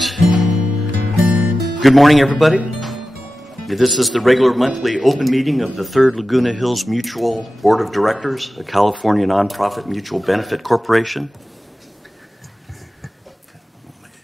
Good morning, everybody. This is the regular monthly open meeting of the Third Laguna Hills Mutual Board of Directors, a California nonprofit mutual benefit corporation.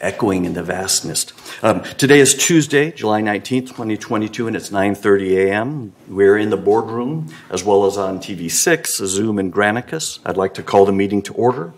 Echoing in the vastness. Um, today is Tuesday, July 19th, 2022, and it's 9.30 a.m. We're in the boardroom as well as on TV6, Zoom, and Granicus. I'd like to call the meeting to order.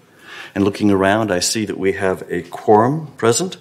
And looking around, I see that we have a quorum present.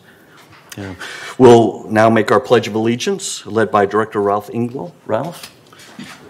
Yeah. We'll now make our Pledge of Allegiance, led by Director Ralph Engdahl. Ralph?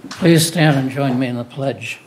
Please stand and join me in the pledge.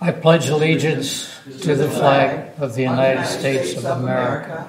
I pledge allegiance to the flag of the United States of America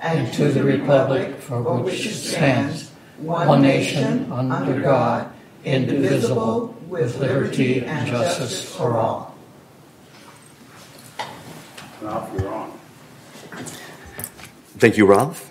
and to the republic for which it stands, one nation, under God, indivisible, with liberty and justice for all. Ralph, you're on. Thank you, Ralph.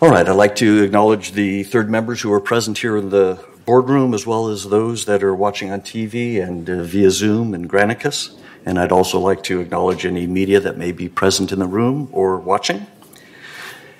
All right, I'd like to acknowledge the third members who are present here in the boardroom, as well as those that are watching on TV and uh, via Zoom and Granicus. And I'd also like to acknowledge any media that may be present in the room or watching.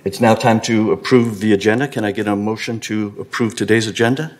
It's now time to approve the agenda. Can I get a motion to approve today's agenda?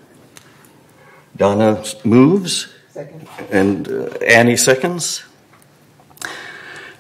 Donna moves. Second. And uh, Annie seconds.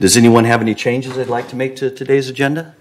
Does anyone have any changes they'd like to make to today's agenda?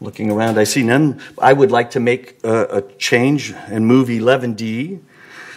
Looking around, I see none. I would like to make a, a change and move 11D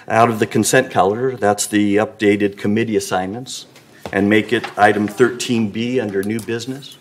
out of the consent calendar. That's the updated committee assignments, and make it item 13B under new business.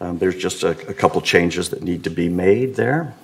Um, there's just a, a couple changes that need to be made there.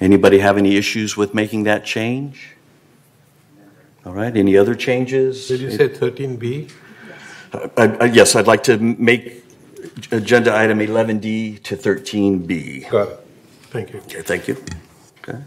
Anybody have any issues with making that change? All right, any other changes? Did you say 13B? Uh, uh, Yes, I'd like to make agenda item 11D to 13B. Got it. Thank you. Okay, thank you. Okay.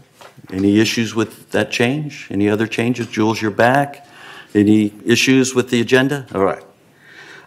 Any issues with that change? Any other changes? Jules, you're back. Any issues with the agenda? All right.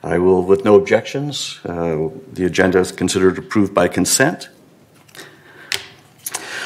I will, with no objections, uh, the agenda is considered approved by consent.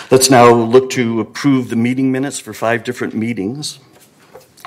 Let's now look to approve the meeting minutes for five different meetings.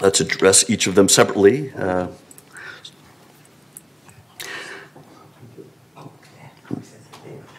Let's address each of them separately. Uh,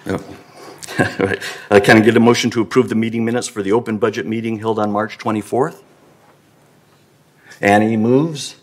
Oh. All right. Uh, Can I get a motion to approve the meeting minutes for the open budget meeting held on March 24th? Annie moves.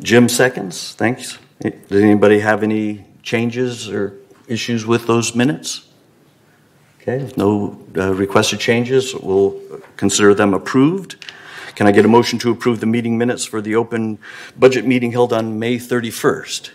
Jim seconds. Thanks. Does anybody have any changes or issues with those minutes? Okay, no uh, requested changes, we'll consider them approved. Can I get a motion to approve the meeting minutes for the open budget meeting held on May 31st?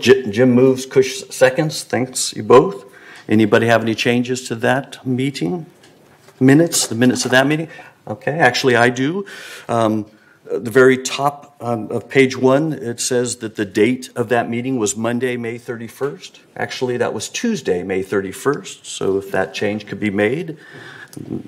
Ji- Jim moves, Kush seconds. Thanks, you both. Anybody have any changes to that meeting? Minutes, the minutes of that meeting? Okay, actually, I do. Um, The very top um, of page one, it says that the date of that meeting was Monday, May 31st. Actually, that was Tuesday, May 31st. So if that change could be made,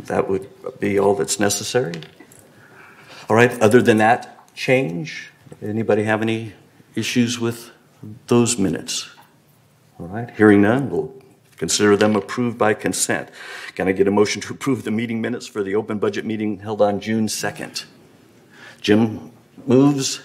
that would be all that's necessary. All right, other than that change, anybody have any issues with those minutes? All right, hearing none, we'll consider them approved by consent. Can I get a motion to approve the meeting minutes for the open budget meeting held on June 2nd? Jim moves,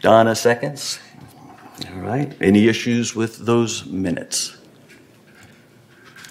Donna seconds. All right, any issues with those minutes?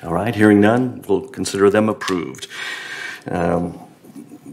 All right, hearing none, we'll consider them approved. Um,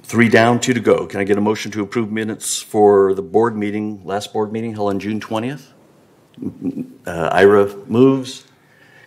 Three down, two to go. Can I get a motion to approve minutes for the board meeting, last board meeting held on June 20th? Uh, Ira moves.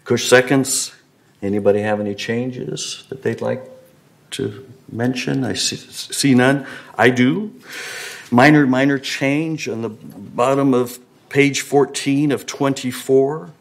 Kush seconds. Anybody have any changes that they'd like to mention? I see, see none. I do. Minor, minor change on the bottom of page 14 of 24.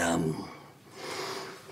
Um,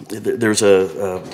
th- there's a, uh,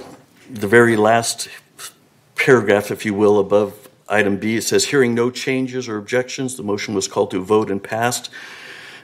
the very last paragraph, if you will, above item B, it says, hearing no changes or objections, the motion was called to vote and passed.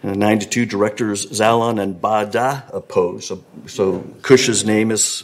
Uh, Nine directors Zalon and Bhada opposed. So- So Kush's name is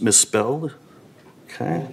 misspelled. Okay.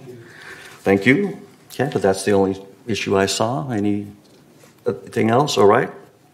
Thank you. Okay, but that's the only issue I saw. Anything else? All right.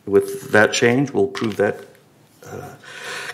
With that change, we'll approve that, uh,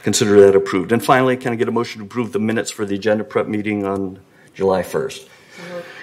consider that approved. And finally, can I get a motion to approve the minutes for the agenda prep meeting on July 1st?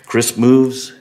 Chris moves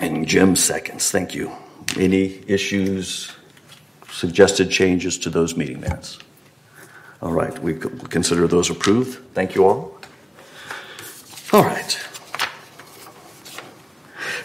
and Jim seconds. Thank you. Any issues, suggested changes to those meeting minutes? All right, we consider those approved. Thank you all. All right.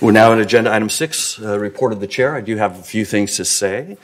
We're now at agenda item six, uh, report of the chair. I do have a few things to say.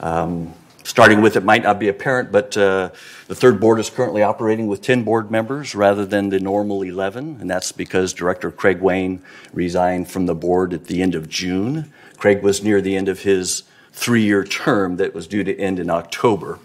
Um, Starting with, it might not be apparent, but uh, the third board is currently operating with 10 board members rather than the normal 11, and that's because Director Craig Wayne resigned from the board at the end of June. Craig was near the end of his three-year term that was due to end in October.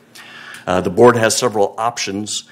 Uh, The board has several options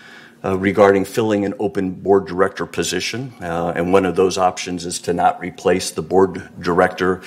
uh, regarding filling an open board director position, uh, and one of those options is to not replace the board director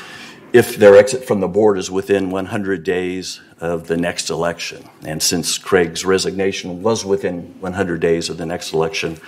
if their exit from the board is within 100 days of the next election. And since Craig's resignation was within 100 days of the next election,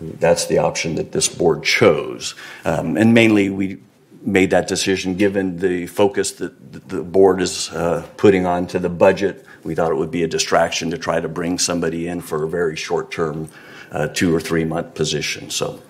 that's the option that this board chose. Um, And mainly, we made that decision given the focus that the board is uh, putting onto the budget. We thought it would be a distraction to try to bring somebody in for a very short-term, uh, two or three-month position. So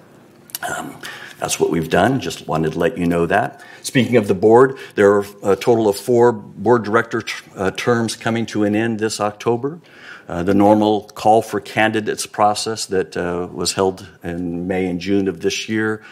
um, that's what we've done. Just wanted to let you know that. Speaking of the board, there are a total of four board director uh, terms coming to an end this October. Uh, the normal call for candidates process that uh, was held in May and June of this year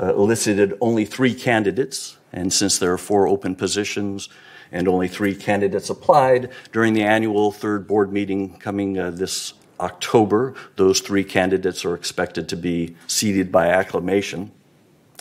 uh, elicited only three candidates. And since there are four open positions and only three candidates applied during the annual third board meeting coming uh, this October, those three candidates are expected to be seated by acclamation.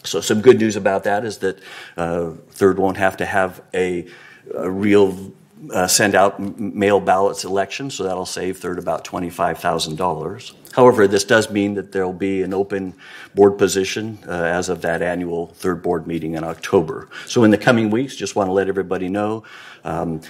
So some good news about that is that uh, Third won't have to have a, a real uh, send out mail ballots election, so that'll save Third about $25,000. However, this does mean that there'll be an open board position uh, as of that annual Third board meeting in October. So in the coming weeks, just want to let everybody know, um,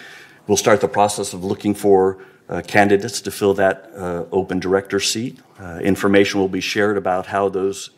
we'll start the process of looking for uh, candidates to fill that uh, open director seat. Uh, Information will be shared about how those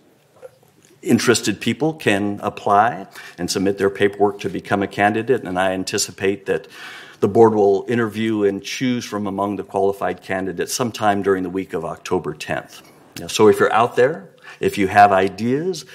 interested people can apply and submit their paperwork to become a candidate, and I anticipate that the board will interview and choose from among the qualified candidates sometime during the week of October 10th. So if you're out there, if you have ideas,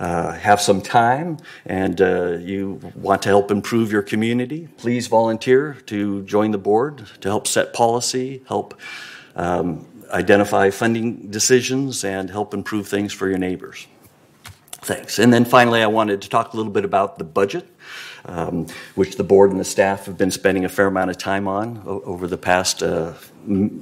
uh, have some time, and uh, you want to help improve your community, please volunteer to join the board to help set policy, help um, identify funding decisions, and help improve things for your neighbors. Thanks. And then finally, I wanted to talk a little bit about the budget, um, which the board and the staff have been spending a fair amount of time on over the past uh,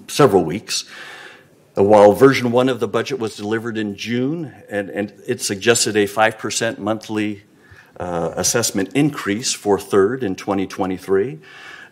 several weeks. Uh, While version one of the budget was delivered in June, and, and it suggested a 5% monthly uh, assessment increase for third in 2023.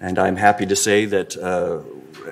And I'm happy to say that uh,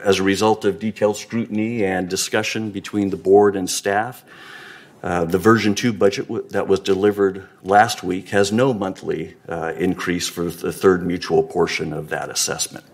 as a result of detailed scrutiny and discussion between the board and staff, uh, The version two budget w- that was delivered last week has no monthly uh, increase for the third mutual portion of that assessment.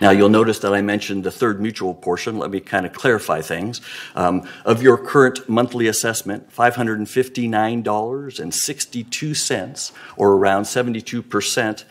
Now, you'll notice that I mentioned the third mutual portion. Let me kind of clarify things. Um, Of your current monthly assessment, $559.62, or around 72%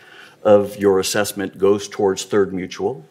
of your assessment goes towards third mutual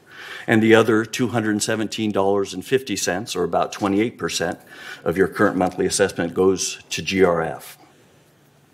and the other $217.50, or about 28% of your current monthly assessment goes to GRF.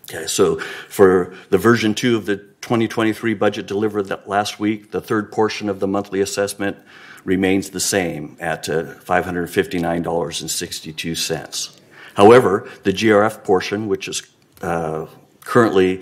Okay, so for the version two of the 2023 budget delivered that last week, the third portion of the monthly assessment remains the same at uh, $559.62. However, the GRF portion, which is uh, currently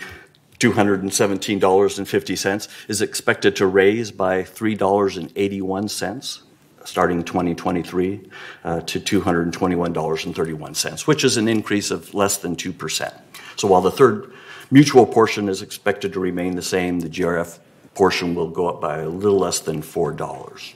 $217.50, is expected to raise by $3.81 starting 2023 uh, to $221.31, which is an increase of less than 2%. So while the third mutual portion is expected to remain the same, the GRF portion will go up by a little less than $4.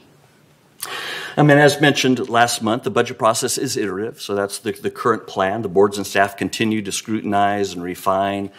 I mean, as mentioned last month, the budget process is iterative, so that's the, the current plan. The boards and staff continue to scrutinize and refine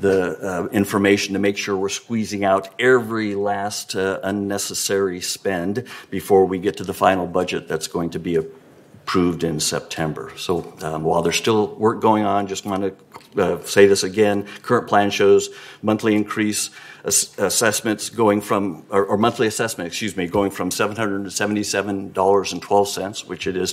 the uh, information to make sure we're squeezing out every last uh, unnecessary spend before we get to the final budget that's going to be approved in September. So um, while there's still work going on, just want to uh, say this again. Current plan shows monthly increase ass- assessments going from, or, or monthly assessment, excuse me, going from $777.12, which it is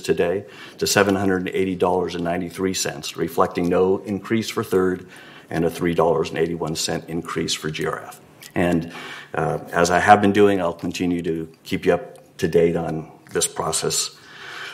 today, to $780.93, reflecting no increase for third and a $3.81 increase for GRF. And uh, as I have been doing, I'll continue to keep you up to date on this process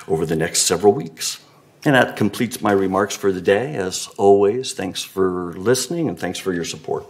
over the next several weeks. And that completes my remarks for the day. As always, thanks for listening and thanks for your support.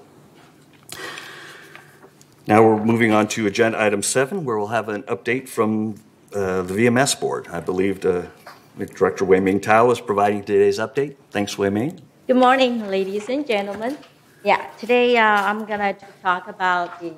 Now we're moving on to agenda item seven, where we'll have an update from uh, the VMS board. I believe uh, Director Wei Ming Tao is providing today's update. Thanks, Wei Ming. Good morning, ladies and gentlemen. Yeah, today uh, I'm gonna talk about the,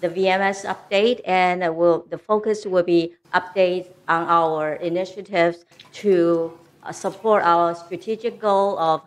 the VMS update, and will, the focus will be updates on our initiatives to uh, support our strategic goal of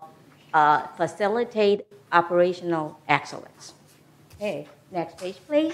uh, facilitate operational excellence. Okay, next page, please.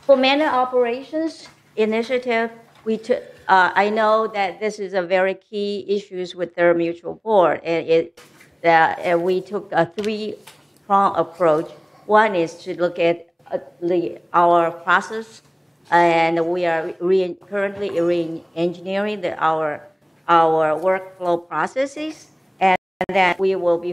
For manor operations initiative, we took, uh, I know that this is a very key issues with their mutual board, and it, that and we took a three-prong approach. One is to look at uh, the, our process, and we are re, currently re-engineering our, our workflow processes. And then we will be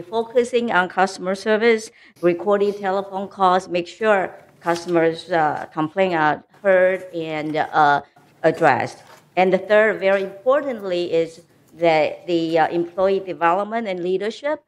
focusing on customer service, recording telephone calls, make sure customers' uh, complaint are heard and uh, addressed. And the third, very importantly, is the, the uh, employee development and leadership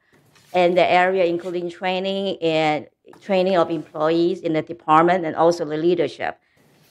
and the area including training and training of employees in the department and also the leadership.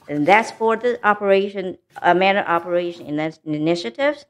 And that's for the operation, uh, manor operation in- initiatives.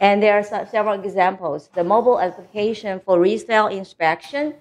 And there are several examples. The mobile application for resale inspection,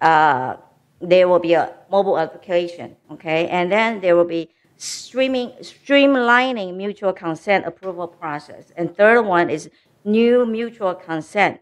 uh, there will be a mobile application, okay? And then there will be streaming, streamlining mutual consent approval process. And third one is new mutual consent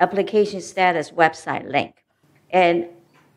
application status website link. And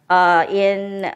uh, in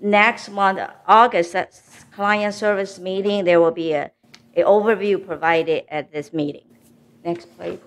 next month, August, that's client service meeting, there will be a, a overview provided at this meeting. Next, please.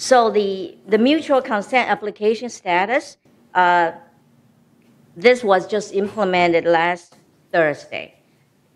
So the, the mutual consent application status, uh, this was just implemented last Thursday.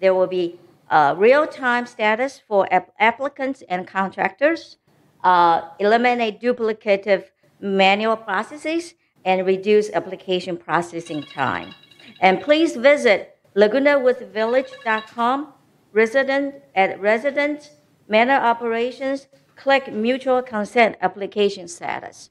There will be uh, real-time status for app- applicants and contractors, uh, eliminate duplicative manual processes, and reduce application processing time. And please visit lagunawoodsvillage.com, resident at resident, manor operations, click mutual consent application status.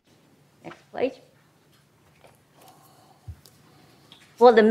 Next page. For the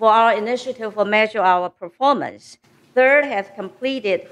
for our initiative for measure our performance, third has completed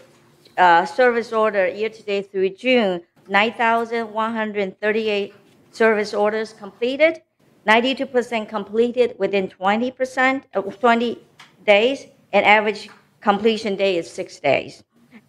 uh, service order year to date through June, 9,138 service orders completed, 92% completed within 20%, uh, 20 days, and average completion day is six days.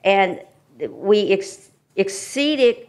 And we ex- exceeded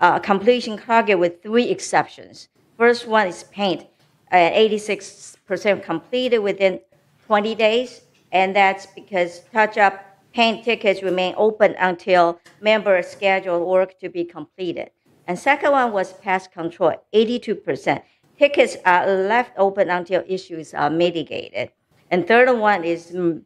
uh, completion target with three exceptions. First one is paint, uh, 86% completed within 20 days, and that's because touch-up paint tickets remain open until member scheduled work to be completed. And second one was pest control, 82%. Tickets are left open until issues are mitigated. And third one is mm,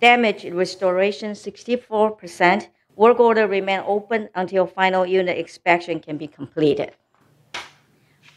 damage restoration, 64%. Work order remain open until final unit inspection can be completed.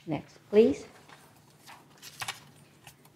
Next, please.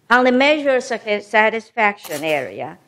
On the measure sati- satisfaction area,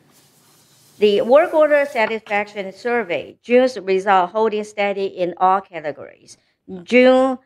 the work order satisfaction survey, June's result holding steady in all categories. June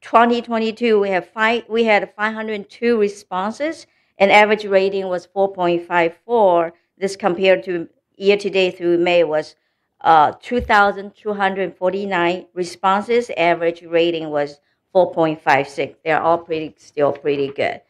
2022, we have five, we had 502 responses, and average rating was 4.54. This compared to year to date through May was uh, 2,249 responses. Average rating was 4.56. They're all pretty, still pretty good.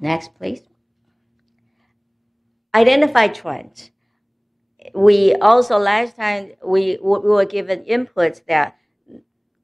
Next, please. Identify trends. We also last time we, we were given inputs that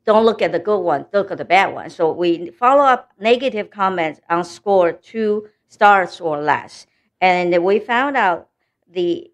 don't look at the good one, look at the bad one. So we follow up negative comments on score two stars or less. And we found out the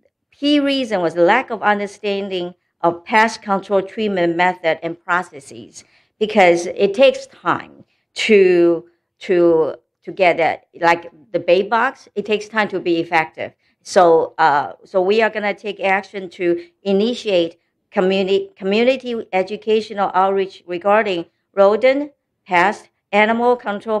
key reason was lack of understanding of pest control treatment method and processes because it takes time to to to get that like the bait box it takes time to be effective so uh, so we are going to take action to initiate community, community educational outreach regarding rodent, pest, animal control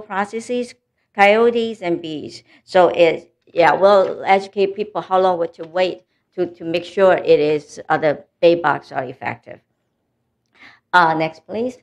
processes, coyotes, and bees. So it, yeah, we'll educate people how long to wait to, to make sure it is, uh, the bait box are effective. Uh, next, please.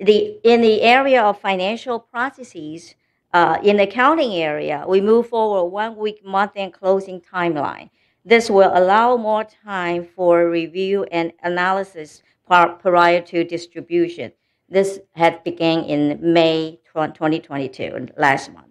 The, in the area of financial processes, uh, in the accounting area, we move forward one week month-end closing timeline. This will allow more time for review and analysis prior to distribution. This had begun in May 2022, last month.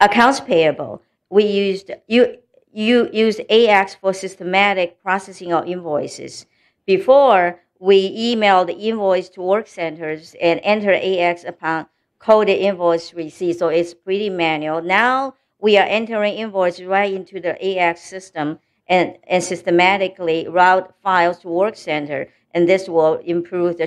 Accounts payable, we used you you use AX for systematic processing of invoices. Before, we emailed the invoice to work centers and enter AX upon coded invoice receipt, so it's pretty manual. Now we are entering invoice right into the AX system and, and systematically route files to work center, and this will improve the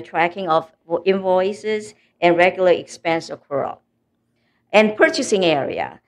tracking of invoices and regular expense accrual. And purchasing area,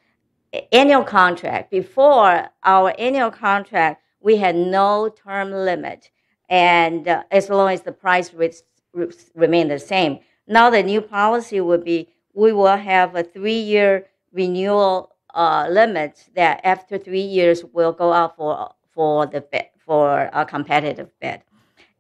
annual contract. Before our annual contract, we had no term limit, and uh, as long as the price re- re- remained the same. Now the new policy would be we will have a three-year renewal uh, limit that after three years will go out for for the bid for a competitive bid.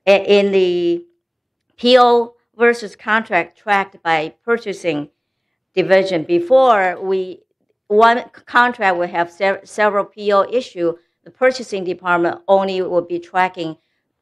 In the PO versus contract tracked by purchasing division, before we one contract will have sev- several PO issue. The purchasing department only will be tracking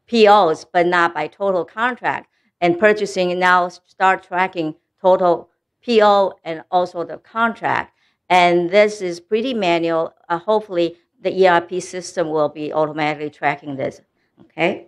POs, but not by total contract. And purchasing now start tracking total PO and also the contract. And this is pretty manual. Uh, hopefully, the ERP system will be automatically tracking this. Okay.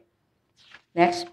Next.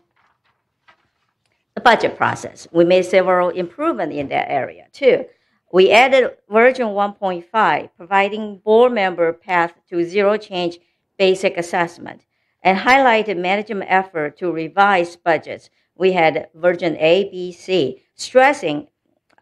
The budget process. We made several improvements in that area too. We added version 1.5, providing board member path to zero change basic assessment, and highlighted management effort to revise budgets. We had version A, B, C, stressing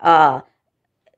uh,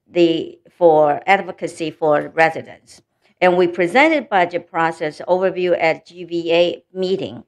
the for advocacy for residents. And we presented budget process overview at GVA meeting.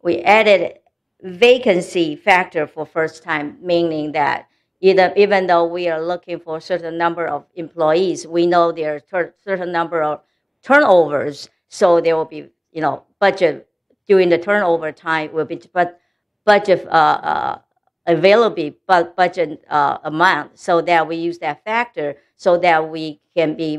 We added vacancy factor for first time, meaning that either, even though we are looking for a certain number of employees, we know there are certain number of turnovers, so there will be, you know, budget during the turnover time will be, but budget uh, uh, availability, budget uh, amount, so that we use that factor, so that we can be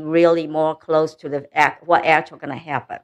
really more close to the act, what actually going to happen,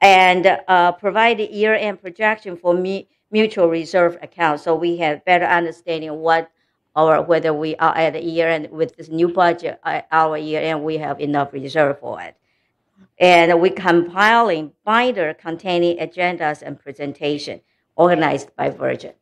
and uh, provide the year-end projection for me, mutual reserve account, so we have better understanding what or whether we are at the year end with this new budget, our year end, we have enough reserve for it. And we compiling binder containing agendas and presentation organized by Virgin.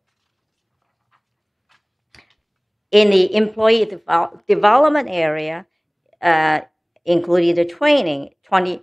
In the employee devel- development area, uh, including the training, 20,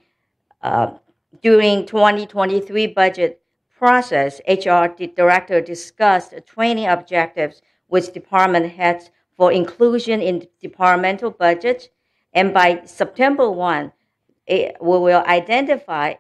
uh, during 2023 budget process, HR director discussed training objectives with department heads for inclusion in departmental budget. And by September 1, it, we will identify,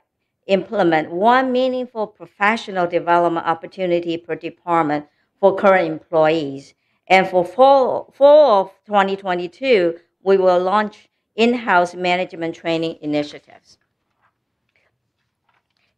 implement one meaningful professional development opportunity per department for current employees. And for fall, fall of 2022, we will launch in-house management training initiatives.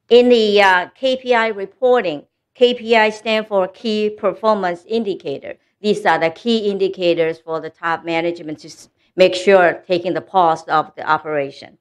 In the uh, KPI reporting, KPI stand for Key Performance Indicator. These are the key indicators for the top management to make sure taking the pulse of the operation.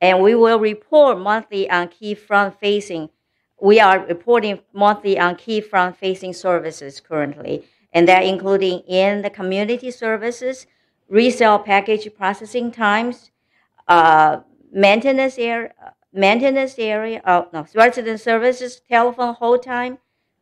And we will report monthly on key front-facing. We are reporting monthly on key front-facing services currently, and that including in the community services, resale package processing times, uh, maintenance area, maintenance area, oh, no, resident services, telephone hold time,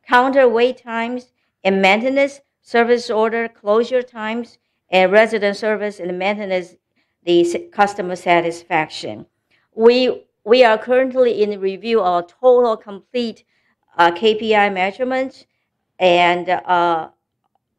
counter wait times, and maintenance service order closure times, and resident service and maintenance, the customer satisfaction. We, we are currently in review of total complete uh, KPI measurements, and uh,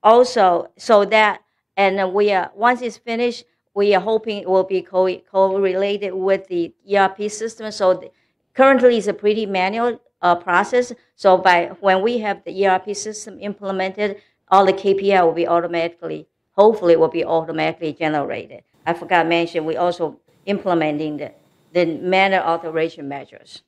also so that, and we are, once it's finished, we are hoping it will be co- co-related with the ERP system. So the, currently it's a pretty manual uh, process. So by when we have the ERP system implemented, all the KPI will be automatically, hopefully, will be automatically generated. I forgot to mention we also implementing the, the manor alteration measures.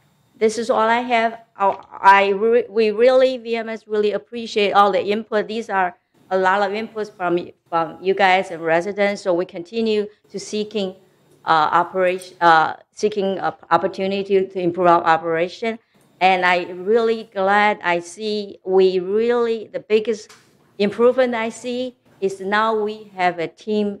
This is all I have. I, we really VMS really appreciate all the input. These are a lot of inputs from from you guys and residents. So we continue to seeking uh, operation, uh, seeking opportunity to improve our operation. And I really glad I see we really the biggest improvement I see is now we have a team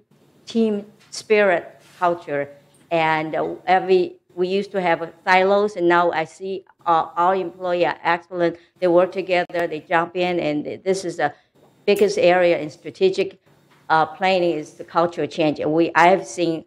team spirit culture, and uh, every we used to have silos, and now I see uh, our employees are excellent. They work together, they jump in, and this is the biggest area in strategic uh, planning is the cultural change. And we I've seen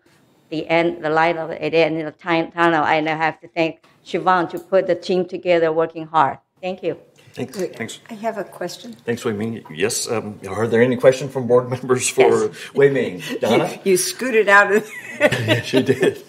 the end, the light of end of the time, tunnel, and I have to thank Siobhan to put the team together, working hard. Thank you. Thanks, thanks. I have a question. Thanks, Wei Ming. Yes, um, are there any questions from board members for Wei Ming? Donna? You scooted out of. Yes, you did.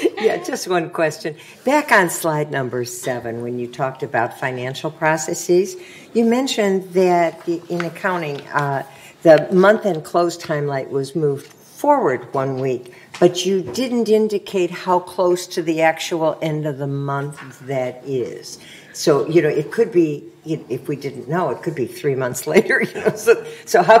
yeah, just one question. Back on slide number seven, when you talked about financial processes, you mentioned that the, in accounting, uh, the month end close timeline was moved forward one week, but you didn't indicate how close to the actual end of the month that is. So, you know, it could be, if we didn't know, it could be three months later. You know, so, so how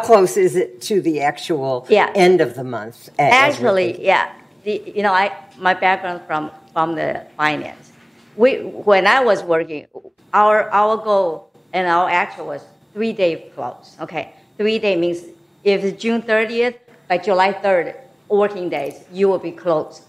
close is it to the actual Yeah. end of the month? Actually, yeah. The, you know, I my background from from the finance. We when I was working, our our goal and our actual was three day close. Okay, three day means if it's June thirtieth by July third working days, you will be closed.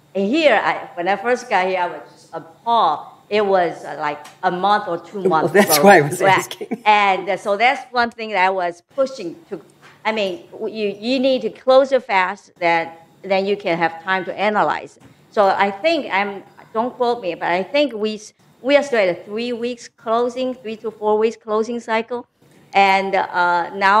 And here, I, when I first got here, I was just appalled. It was uh, like a month or two months. that's closed. why I was Right. asking. And uh, so that's one thing that I was pushing to. I mean, you, you need to close it fast, that then you can have time to analyze. So I think I'm. Don't quote me, but I think we we are still at a three weeks closing, three to four weeks closing cycle, and uh, now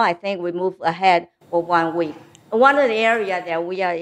I think we move ahead for one week. One of the areas that we are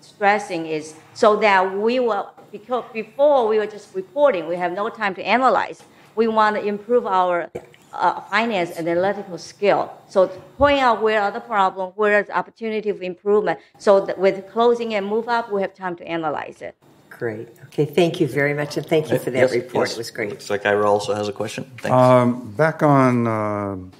stressing is so that we will because before we were just reporting, we have no time to analyze. We want to improve our uh, finance and analytical skill. So point out where are the problem, where is opportunity for improvement. So that with closing and move up, we have time to analyze it. Great. Okay, thank you very much, and thank you for that Yes, report. yes. It was great. Looks like Ira also has a question. Thanks. Um, Back on uh,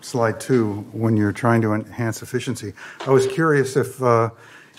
slide two, when you're trying to enhance efficiency, I was curious if uh,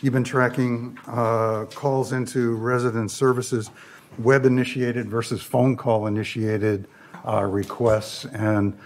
you've been tracking uh, calls into resident services, web-initiated versus phone call-initiated uh, requests, and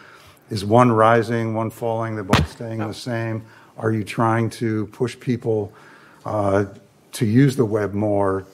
is one rising, one falling, they're both staying the same? Are you trying to push people uh, to use the web more,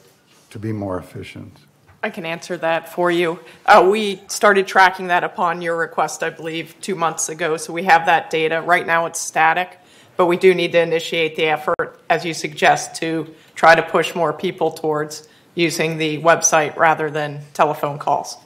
to be more efficient? I can answer that for you. Uh, we started tracking that upon your request, I believe, two months ago, so we have that data. Right now, it's static, but we do need to initiate the effort, as you suggest, to try to push more people towards using the website rather than telephone calls.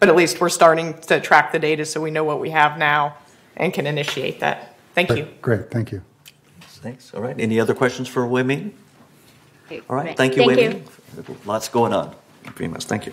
But at least we're starting to track the data so we know what we have now and can initiate that. Thank you. Great, thank you. Thanks. All right. Any other questions for Wei Ming? All right. Thank you, Thank Wei you. Ming. Lots going on. Very much. Thank you.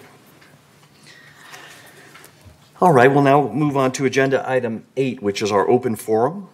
All right. We'll now move on to agenda item eight, which is our open forum.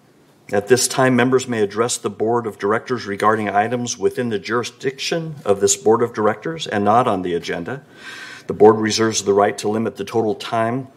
At this time, members may address the Board of Directors regarding items within the jurisdiction of this Board of Directors and not on the agenda. The board reserves the right to limit the total time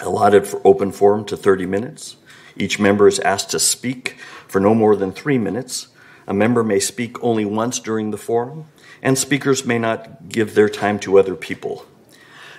allotted for open forum to 30 minutes. Each member is asked to speak for no more than three minutes. A member may speak only once during the forum, and speakers may not give their time to other people.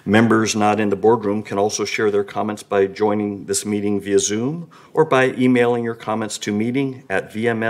Members not in the boardroom can also share their comments by joining this meeting via Zoom or by emailing your comments to meeting at vmsinc.org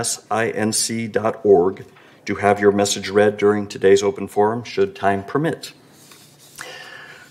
to have your message read during today's open forum, should time permit.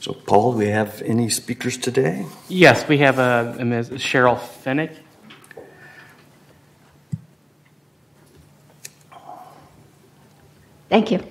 So, Paul, do we have any speakers today? Yes, we have uh, Ms. Cheryl Finnick. Thank you.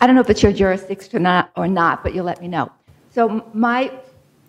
I don't know if it's your jurisdiction or not, or not, but you'll let me know. So my,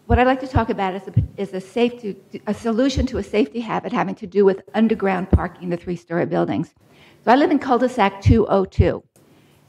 what I'd like to talk about is a, is a safe to, a solution to a safety habit having to do with underground parking in the three-story buildings. So I live in cul-de-sac 202.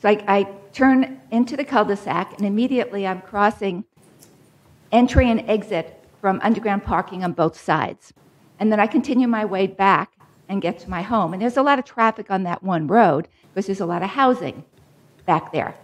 So I, I turn into the cul-de-sac, and immediately I'm crossing entry and exit from underground parking on both sides. And then I continue my way back and get to my home. And there's a lot of traffic on that one road because there's a lot of housing back there.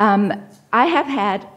Um, I have had,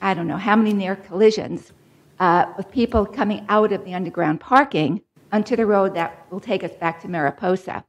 I don't know how many near collisions uh, with people coming out of the underground parking onto the road that will take us back to Mariposa.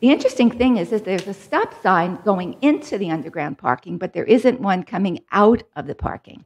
The interesting thing is that there's a stop sign going into the underground parking, but there isn't one coming out of the parking.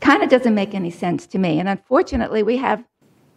Kind of doesn't make any sense to me. And unfortunately, we have,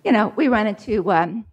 you know, we run into um,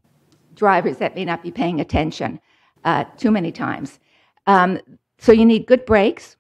drivers that may not be paying attention uh, too many times. Um, so you need good brakes,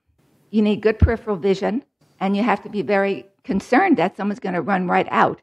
you need good peripheral vision, and you have to be very concerned that someone's going to run right out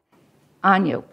on you.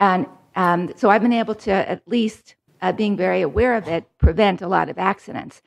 And um, so I've been able to, at least uh, being very aware of it, prevent a lot of accidents.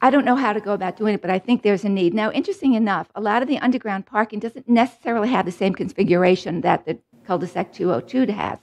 I don't know how to go about doing it, but I think there's a need. Now, interesting enough, a lot of the underground parking doesn't necessarily have the same configuration that the cul-de-sac 202 has.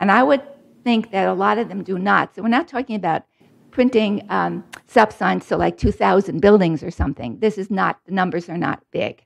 And I would think that a lot of them do not. So we're not talking about printing um, stop signs to like 2,000 buildings or something. This is not, the numbers are not big.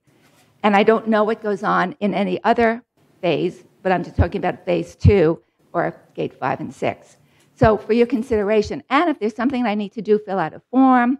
And I don't know what goes on in any other phase, but I'm just talking about phase two or gate five and six. So for your consideration, and if there's something I need to do, fill out a form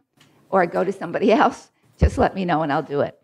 or go to somebody else, just let me know and I'll do it.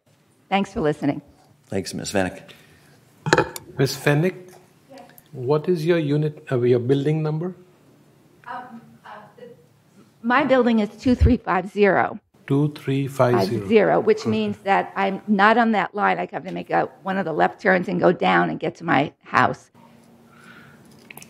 Thanks for listening. Thanks, Ms. Vanek. Ms. Fennick, what is your unit, uh, your building number? My building is 2350. 2350. Zero, which means that I'm not on that line. I have to make a, one of the left turns and go down and get to my house.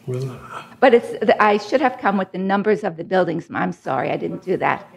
Well, But it's, I should have come with the numbers of the buildings. I'm sorry, I didn't do that.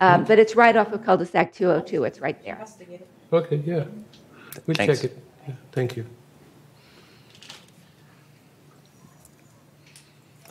Um, but it's right off of cul-de-sac 202. It's right there. okay, yeah. We'll Thanks. check it. Yeah, Thank you.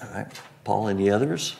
All right. Paul, any others?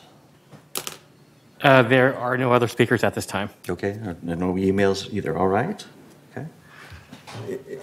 Uh, There are no other speakers at this time. Okay, uh, no emails either, all right? Okay.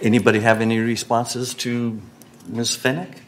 Anybody have any responses to Ms. Fennick?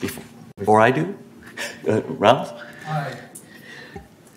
Before before I do? Uh, Ralph?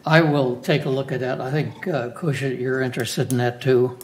I will take a look at that. I think, uh, Kusha, you're interested in that too.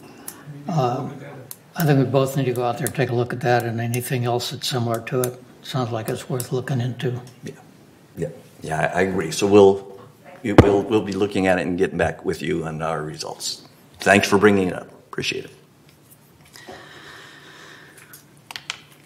Uh, I think we both need to go out there, and take a look at that and anything else that's similar to it. Sounds like it's worth looking into. Yeah, yeah, yeah, I I agree. So we'll, you- we'll, we'll be looking at it and getting back with you on our results. Thanks for bringing it up, appreciate it.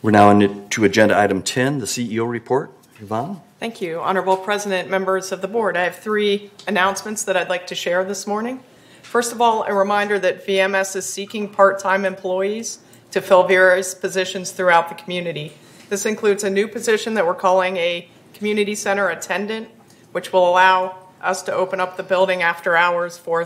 We're now on to agenda item 10, the CEO report. Siobhan? Thank you, Honorable President, members of the board. I have three announcements that I'd like to share this morning. First of all, a reminder that VMS is seeking part-time employees to fill various positions throughout the community. This includes a new position that we're calling a community center attendant, which will allow us to open up the building after hours for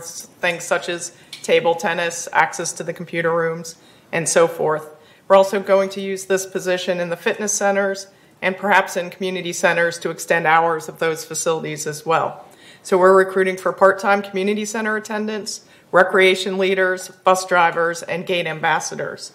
things such as table tennis, access to the computer rooms, and so forth. We're also going to use this position in the fitness centers and perhaps in community centers to extend hours of those facilities as well. So we're recruiting for part-time community center attendants, recreation leaders, bus drivers, and gate ambassadors.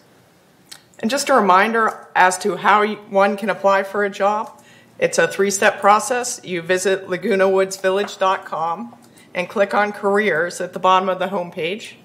And just a reminder as to how one can apply for a job. It's a three-step process. You visit lagunawoodsvillage.com and click on careers at the bottom of the homepage.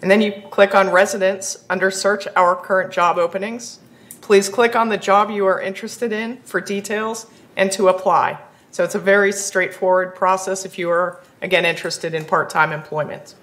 And then you click on residents under search our current job openings. Please click on the job you are interested in for details and to apply. So it's a very straightforward process if you are, again, interested in part-time employment.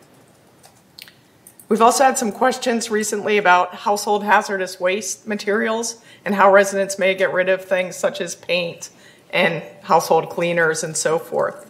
We've also had some questions recently about household hazardous waste materials and how residents may get rid of things such as paint and household cleaners and so forth.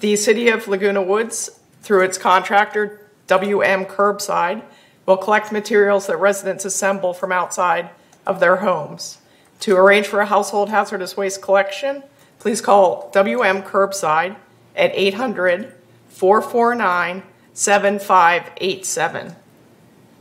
The City of Laguna Woods, through its contractor, WM Curbside, will collect materials that residents assemble from outside of their homes. To arrange for a household hazardous waste collection, please call WM Curbside at 800 449 7587.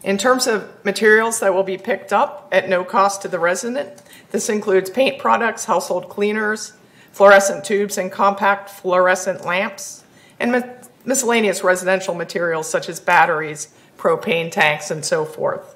In terms of materials that will be picked up at no cost to the resident, this includes paint products, household cleaners, fluorescent tubes and compact fluorescent lamps, and miscellaneous residential materials such as batteries, propane tanks, and so forth.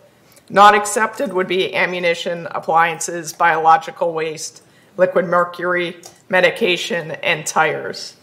Not accepted would be ammunition, appliances, biological waste, liquid mercury, medication, and tires.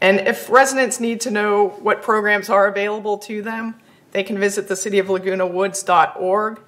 And if residents need to know what programs are available to them, they can visit the thecityoflagunawoods.org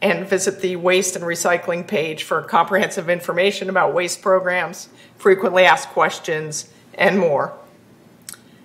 and visit the waste and recycling page for comprehensive information about waste programs, frequently asked questions, and more.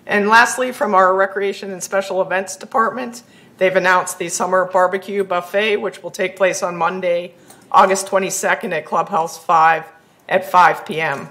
And lastly, from our Recreation and Special Events Department, they've announced the Summer Barbecue Buffet, which will take place on Monday, August 22nd at Clubhouse 5 at 5 p.m.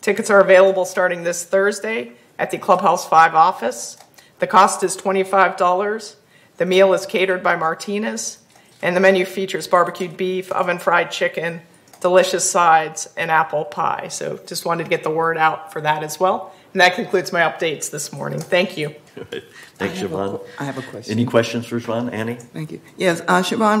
Tickets are available starting this Thursday at the Clubhouse 5 office. The cost is $25. The meal is catered by Martinez, and the menu features barbecued beef, oven fried chicken, delicious sides, and apple pie. So just wanted to get the word out for that as well. And that concludes my updates this morning. Thank you. Thanks, I Siobhan. que- I have a question. Any questions for Siobhan? Annie? Thank you. Yes, uh, Siobhan,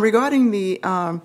regarding the, um,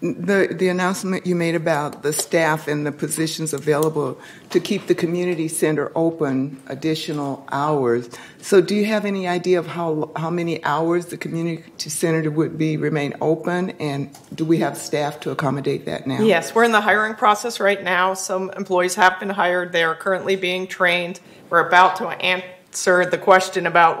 the, the announcement you made about the staff and the positions available to keep the community center open additional hours. So do you have any idea of how, how many hours the community center would be, remain open? And do we have staff to accommodate that now? Yes, we're in the hiring process right now. Some employees have been hired. They are currently being trained. We're about to answer the question about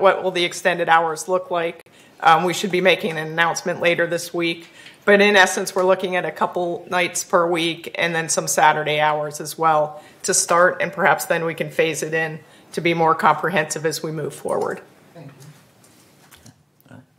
what will the extended hours look like. Um, we should be making an announcement later this week. But in essence, we're looking at a couple nights per week and then some Saturday hours as well to start, and perhaps then we can phase it in to be more comprehensive as we move forward.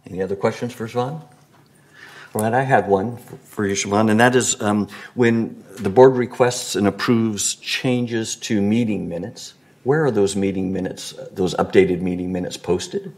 Any other questions for Siobhan? All right, I had one for- for you, Siobhan, and that is um, when the board requests and approves changes to meeting minutes, where are those meeting minutes, uh, those updated meeting minutes posted?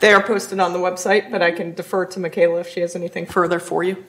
They are posted on the website, but I can defer to Michaela if she has anything further for you.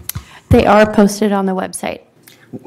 They are posted on the website.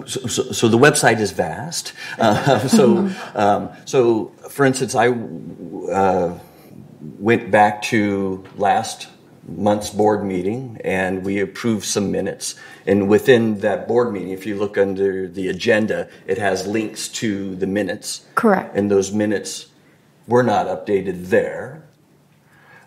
So, so, so the website is vast. Uh, so, um, so for instance, I uh, went back to last month's board meeting and we approved some minutes. And within that board meeting, if you look under the agenda, it has links to the minutes. Correct. And those minutes were not updated there.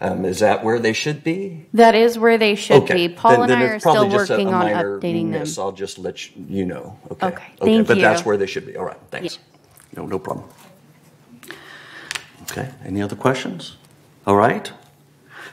Um, is that where they should be? That is where they should Okay. be. Paul Then- and then I are still working on updating them. miss. I'll just let you- you know. Okay. Okay, thank But that's where they should be. All right, thanks. No, no problem. Okay, any other questions? All right.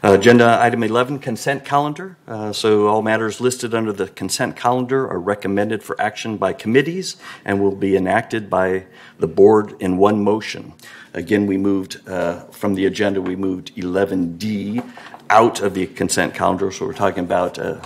Uh, Agenda item 11, consent calendar. Uh, So all matters listed under the consent calendar are recommended for action by committees and will be enacted by the board in one motion. Again, we moved, uh, from the agenda, we moved 11D out of the consent calendar, so we're talking about uh,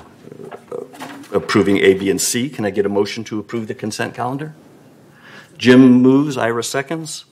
approving A, B, and C. Can I get a motion to approve the consent calendar? Jim moves, Ira seconds.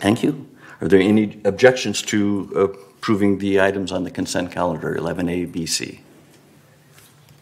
Thank you. Are there any objections to approving the items on the consent calendar, 11A, B, C?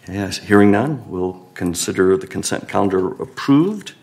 Yes, hearing none, we'll consider the consent calendar approved.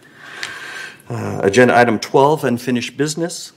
Uh, Agenda item 12, unfinished business.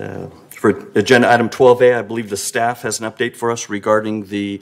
Uh, For agenda item 12A, I believe the staff has an update for us regarding the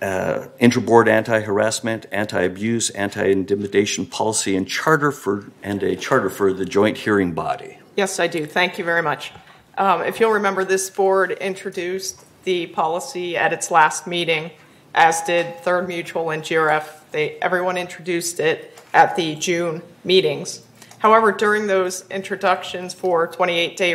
uh, interboard anti-harassment, anti-abuse, anti-intimidation policy and charter for, and a charter for the joint hearing body. Yes, I do. Thank you very much. Um, If you'll remember, this board introduced the policy at its last meeting, as did Third Mutual and GRF. They, everyone introduced it at the June meetings. However, during those introductions for 28-day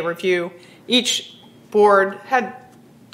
review, each board had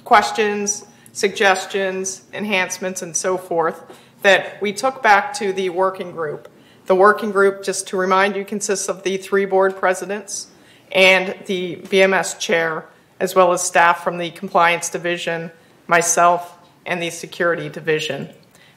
questions, suggestions, enhancements, and so forth that we took back to the working group. The working group, just to remind you, consists of the three board presidents and the BMS chair, as well as staff from the compliance division, myself, and the security division.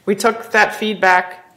We took that feedback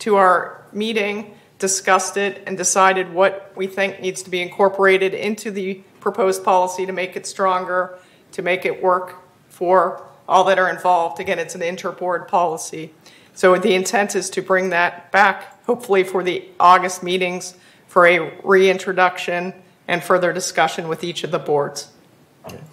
to our meeting, discussed it, and decided what we think needs to be incorporated into the proposed policy to make it stronger, to make it work for all that are involved. Again, it's an interboard policy. So the intent is to bring that back, hopefully for the August meetings, for a reintroduction and further discussion with each of the boards.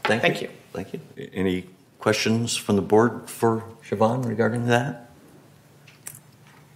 Thank Thank you. you. Thank you. Any questions from the board for Siobhan regarding that?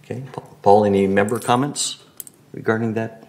Okay, Paul, any member comments regarding that?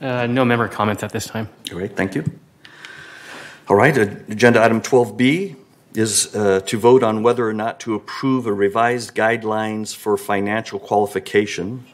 Uh, no member comments at this time. Great, thank you. All right, uh, agenda item 12B is uh, to vote on whether or not to approve a revised guidelines for financial qualification.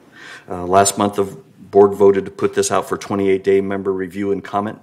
Uh, Last month, the board voted to put this out for 28-day member review and comment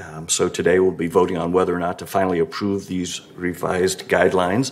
Um, So today we'll be voting on whether or not to finally approve these revised guidelines.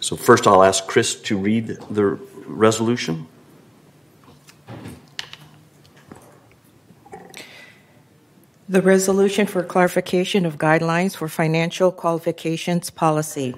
So first I'll ask Chris to read the resolution. The resolution for clarification of guidelines for financial qualifications policy.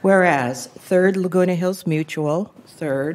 Whereas Third Laguna Hills Mutual, Third,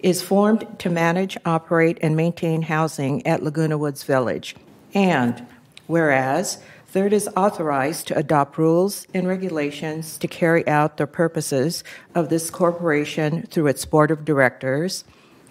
is formed to manage, operate, and maintain housing at Laguna Woods Village. And whereas Third is authorized to adopt rules and regulations to carry out the purposes of this corporation through its board of directors.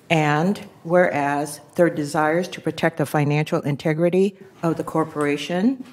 And whereas Third desires to protect the financial integrity of the corporation.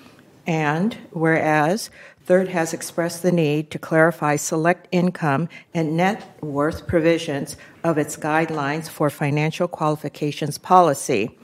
And whereas Third has expressed the need to clarify select income and net worth provisions of its guidelines for financial qualifications policy.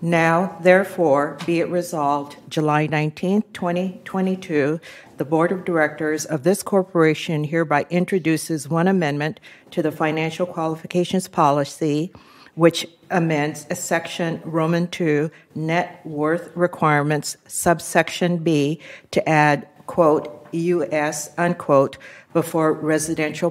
Now, therefore, be it resolved, July 19, 2022, the Board of Directors of this corporation hereby introduces one amendment to the financial qualifications policy, which amends a section Roman 2 net worth requirements subsection B to add, quote, US, unquote, before residential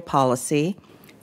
policy,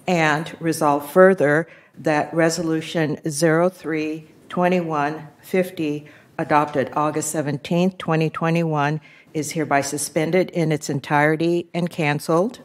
and resolve further that Resolution 032150, adopted August 17, 2021, is hereby suspended in its entirety and canceled.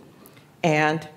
And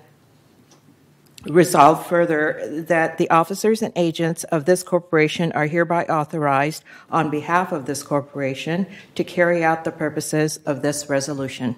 resolve further that the officers and agents of this corporation are hereby authorized on behalf of this corporation to carry out the purposes of this resolution.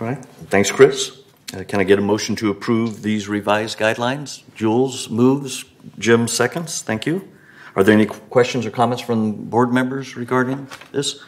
All right, thanks, Chris. Uh, Can I get a motion to approve these revised guidelines? Jules moves, Jim seconds, thank you. Are there any questions or comments from board members regarding this?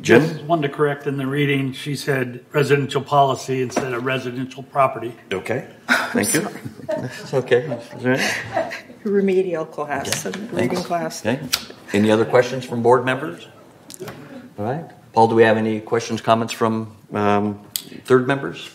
Jim? Just wanted to correct in the reading, she said residential policy instead of residential property. Okay, thank you. It's okay. Is there any- Remedial class, reading Thanks. class. Okay, any other questions from board members? All right, Paul, do we have any questions, comments from um, third members?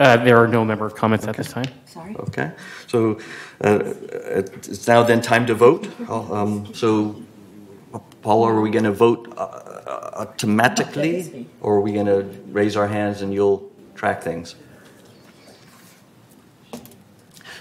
Uh, There are no member comments at this time. Sorry. Okay, so uh, it's now then time to vote. Um, So, Paul, are we going to vote uh, automatically? Or are we going to raise our hands and you'll track things?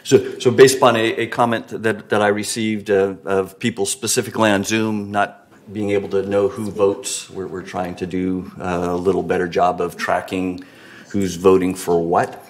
So, so based upon a, a comment that, that I received uh, of people specifically on Zoom not being able to know who votes, we're, we're trying to do uh, a little better job of tracking who's voting for what.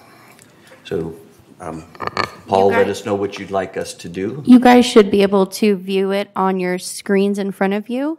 So, um, Paul, let us know what you'd like us to do. You guys should be able to view it on your screens in front of you.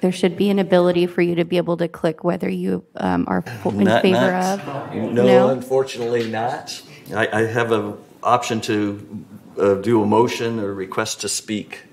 There should be an ability for you to be able to click whether you um, are in Not- favor not- of. No, unfortunately not. I, I have an option to uh, do a motion or request to speak.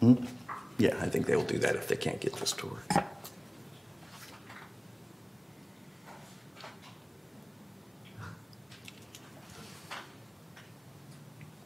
Hmm? Yeah, I think they will do that if they can't get this to work.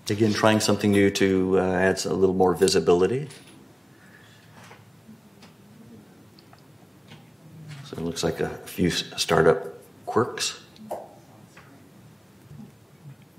Again, trying something new to uh, add a little more visibility. So it looks like a few startup quirks.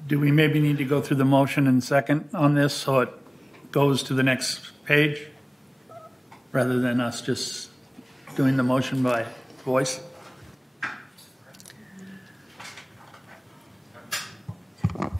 Do we maybe need to go through the motion and second on this so it goes to the next page? Rather than us just doing the motion by voice?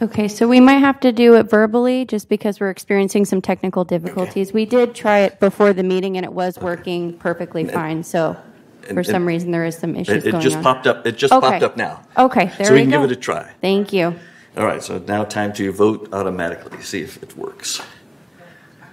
Okay, so we might have to do it verbally just because we're experiencing some technical difficulties. We did try it before the meeting and it was working perfectly fine. So for And- some reason, there is some issues It, it going just on. popped up. It just Okay. popped up now. Okay, there we go. so we we can go. give it a try. Thank you. All right. So now time to vote automatically. See if it works.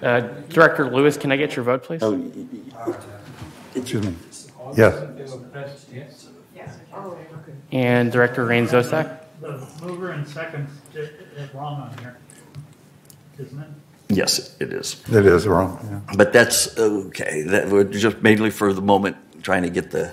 Uh, Director Lewis, can I get your vote, please? Oh, Excuse me. Yes. And Director Rane-Szostak? The mover and second is wrong on here, isn't it? Yes, it is. It is wrong, yeah. But that's okay. That we're just mainly for the moment trying to get the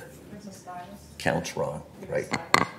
counts wrong. Right.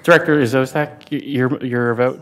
Director Szostak, y- your, your vote?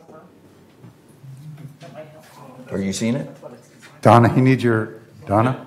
Are you seeing it? Donna, he needs your, Donna,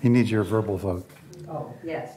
he needs your verbal vote. Oh, yes.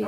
It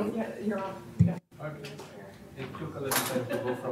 took a little time to go from.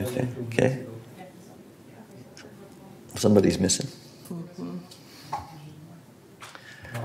Okay, okay. Somebody's missing.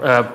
Uh,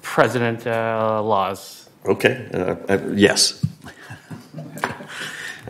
President uh, Laws. Okay, uh, uh, yes.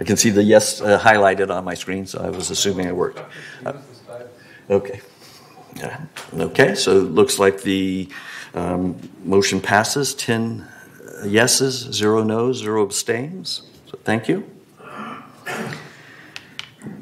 I can see the yes uh, highlighted on my screen, so I was assuming it worked. Uh, Okay. Yeah. Okay, so it looks like the um, motion passes, 10 yeses, zero noes, zero abstains. So thank you.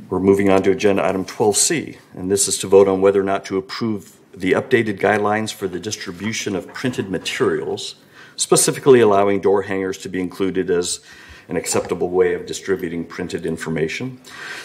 We're moving on to agenda item 12C, and this is to vote on whether or not to approve the updated guidelines for the distribution of printed materials, specifically allowing door hangers to be included as an acceptable way of distributing printed information.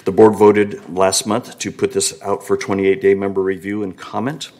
The board voted last month to put this out for 28-day member review and comment.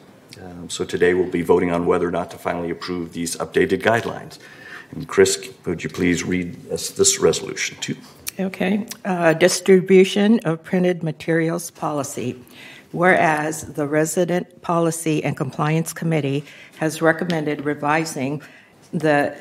Um, So today we'll be voting on whether or not to finally approve these updated guidelines. And Chris, would you please read us this resolution too? Okay. Uh, Distribution of printed materials policy. Whereas the Resident Policy and Compliance Committee has recommended revising the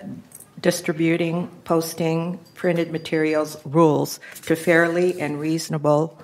distributing, posting printed materials rules to fairly and reasonable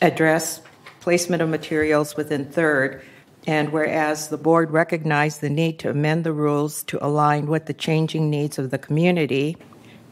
address placement of materials within third, and whereas the board recognized the need to amend the rules to align with the changing needs of the community,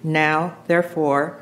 now, therefore,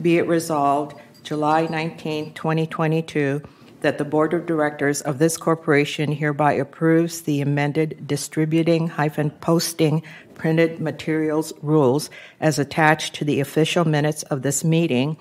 be it resolved July 19, 2022, that the Board of Directors of this corporation hereby approves the amended distributing hyphen posting printed materials rules as attached to the official minutes of this meeting,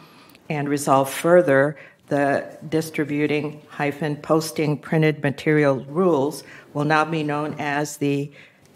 and resolve further the distributing hyphen posting printed material rules will now be known as the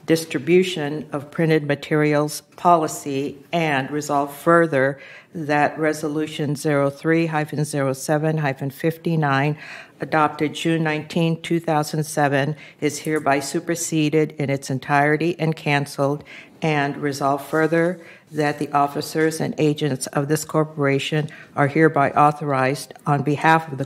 distribution of printed materials policy and resolve further that resolution 03-07-59 adopted June 19, 2007 is hereby superseded in its entirety and canceled and resolve further that the officers and agents of this corporation are hereby authorized on behalf of the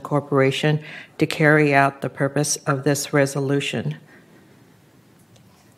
corporation to carry out the purpose of this resolution.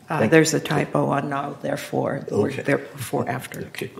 Uh, There's a typo on now, therefore, the Okay. there before, after. Okay.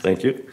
Thank you.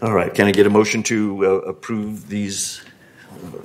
All right, can I get a motion to uh, approve these,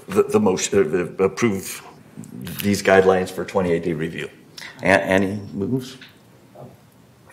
the the motion, uh, uh, approve these guidelines for 28-day review? A- Annie moves?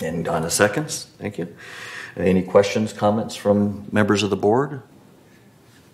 And Donna seconds, thank you. Any questions, comments from members of the board?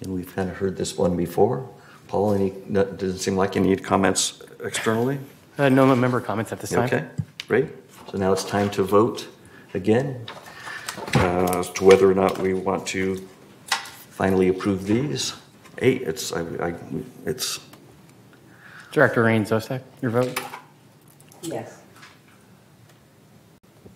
And we've kind of heard this one before. Paul, any, no- doesn't seem like you need comments externally? Uh, no member comments at this time. Okay, great. So now it's time to vote again uh, as to whether or not we want to finally approve these. Eight, it's, I, I- it's, Director Rane-Szostak, your vote? Yes.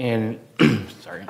And, sorry.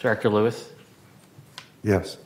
Director Lewis Yes.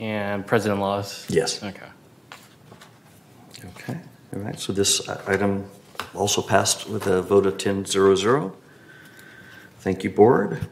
and President Laws? Yes. Okay. okay, all right. So this uh, item also passed with a vote of 10-0-0. Thank you, board.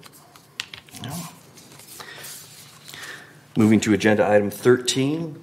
Moving to agenda item 13,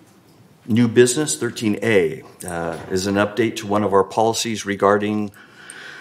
new business, 13A, uh, is an update to one of our policies regarding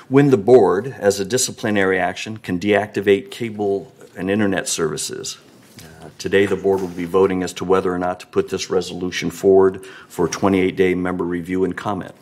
when the board, as a disciplinary action, can deactivate cable and internet services. Uh, Today, the board will be voting as to whether or not to put this resolution forward for 28-day member review and comment.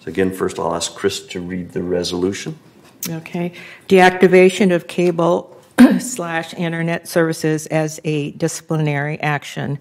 So again, first I'll ask Chris to read the resolution. Okay. Deactivation of cable slash internet services as a disciplinary action.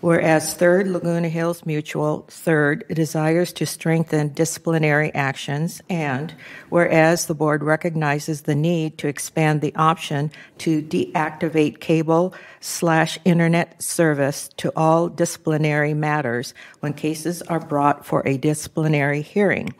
Whereas Third Laguna Hills Mutual, third, desires to strengthen disciplinary actions, and whereas the board recognizes the need to expand the option to deactivate cable slash internet service to all disciplinary matters when cases are brought for a disciplinary hearing.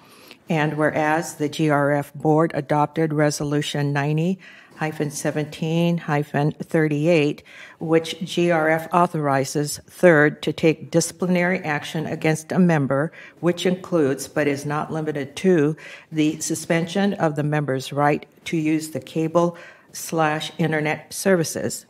And whereas the GRF Board adopted Resolution 90 17 38, which GRF authorizes, third, to take disciplinary action against a member, which includes but is not limited to the suspension of the member's right to use the cable slash internet services.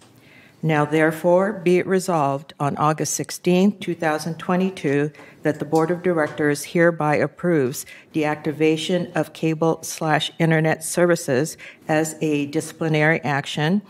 Now therefore be it resolved on August 16, 2022, that the Board of Directors hereby approves the activation of cable slash internet services as a disciplinary action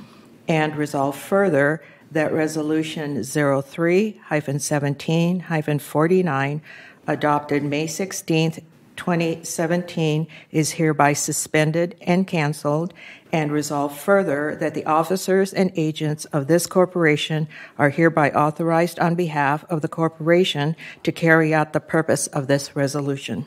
and resolve further that Resolution 03-17-49 adopted May 16, 2017 is hereby suspended and canceled, and resolve further that the officers and agents of this corporation are hereby authorized on behalf of the corporation to carry out the purpose of this resolution.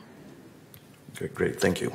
Okay, great, thank you.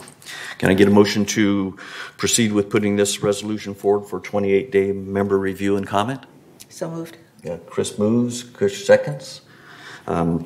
Can I get a motion to proceed with putting this resolution forward for 28-day member review and comment? So moved. Yeah, Chris moves, Chris seconds. Um,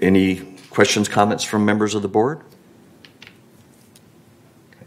Any questions, comments from members of the board?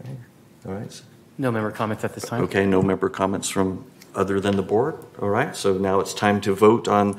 Okay, All right, No member comments at this time. Okay, no member comments from other than the board. All right, so now it's time to vote on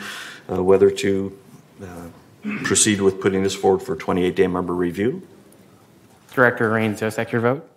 uh, whether to uh, proceed with putting this forward for 28-day member review. Director Rane-Szostak, your vote.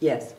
Yes.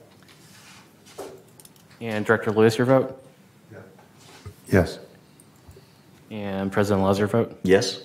And Director Lewis, your vote. Yeah. Yes. And President Laws, your vote. Yes?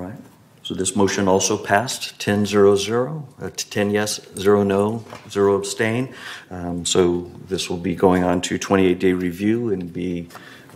Right, so this motion also passed, 10-0-0, uh, 10 yes, 0 no, 0 abstain. Um, So this will be going on to 28-day review and be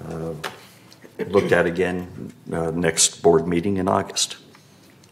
uh, looked at again uh, next board meeting in August.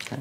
Okay.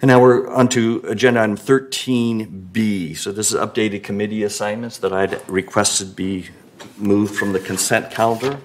And now we're on to agenda item 13B. So this is updated committee assignments that I'd requested be moved from the consent calendar.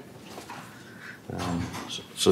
Um,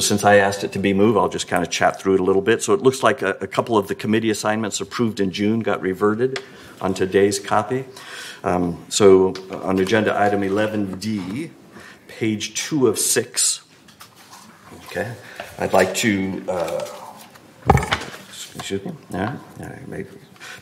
so- since I asked it to be moved, I'll just kind of chat through it a little bit. So it looks like a a couple of the committee assignments approved in June got reverted on today's copy. Um, So uh, on agenda item 11D, page two of six, okay, I'd like to, uh, excuse me, yeah, yeah, maybe,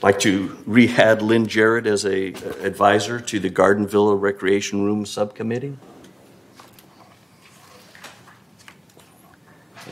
like to re-add Lynn Jarrett as a advisor to the Garden Villa Recreation Room Subcommittee.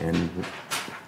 And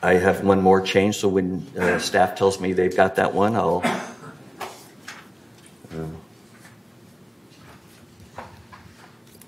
I have one more change, so when uh, staff tells me they've got that one, I'll. uh,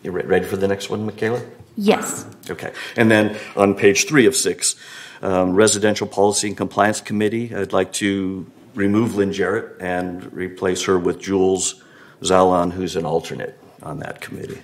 You re- ready for the next one, Michaela? Yes. Okay. And then on page three of six, um, Residential Policy and Compliance Committee, I'd like to remove Lynn Jarrett and replace her with Jules Zalon, who's an alternate on that committee.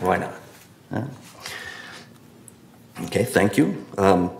Why not? Thank you. Um,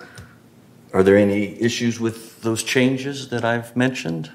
Are there any issues with those changes that I've mentioned?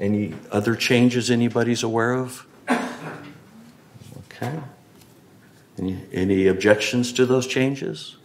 Any other changes anybody's aware of? Okay. Any, any objections to those changes?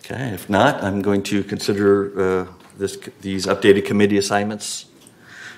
Okay, if not, I'm going to consider uh, this, these updated committee assignments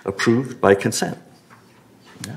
approved by consent. Yeah,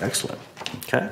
excellent. Okay.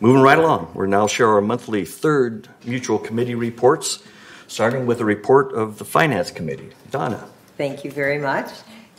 Moving right along, we'll now share our monthly third mutual committee reports, starting with a report of the Finance Committee. Donna. Thank you very much.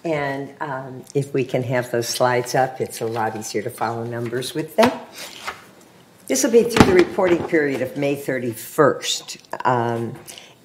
And um, if we can have those slides up, it's a lot easier to follow numbers with them. This will be through the reporting period of May 31st. Um,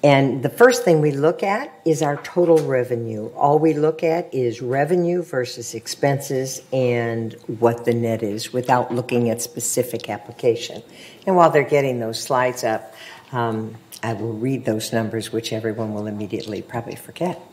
And the first thing we look at is our total revenue. All we look at is revenue versus expenses and what the net is without looking at specific application. And while they're getting those slides up, um, I will read those numbers, which everyone will immediately probably forget.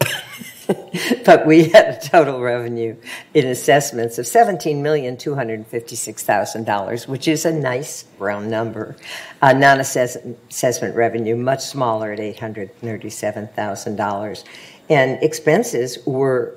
but we had a total revenue in assessments of $17,256,000, which is a nice round number. Uh, non assessment revenue, much smaller at $837,000. And expenses were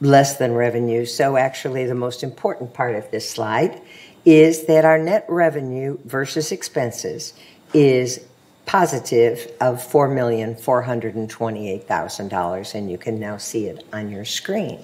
less than revenue. So, actually, the most important part of this slide is that our net revenue versus expenses is positive of $4,428,000, and you can now see it on your screen.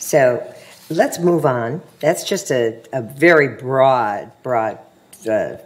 So let's move on. That's just a, a very broad, broad uh,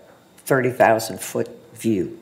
30,000 foot view.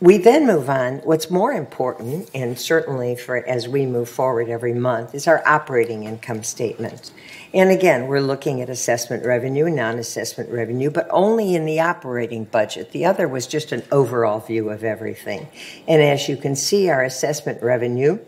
We then move on. What's more important, and certainly for as we move forward every month, is our operating income statement. And again, we're looking at assessment revenue and non-assessment revenue, but only in the operating budget. The other was just an overall view of everything. And as you can see, our assessment revenue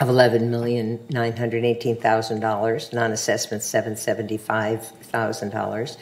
of $11,918,000, non-assessment $775,000,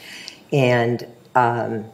and um,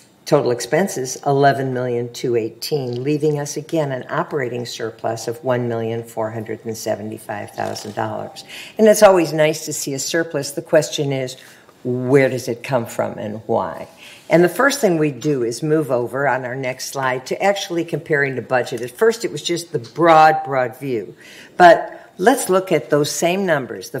total expenses $11,218, leaving us again an operating surplus of $1,475,000. And it's always nice to see a surplus. The question is, where does it come from and why? And the first thing we do is move over on our next slide to actually comparing the budget. At first, it was just the broad, broad view. But let's look at those same numbers. The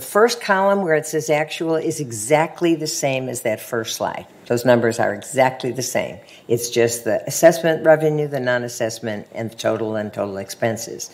first column where it says actual is exactly the same as that first slide. Those numbers are exactly the same. It's just the assessment revenue, the non assessment, and the total and total expenses.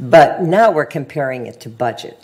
But now we're comparing it to budget.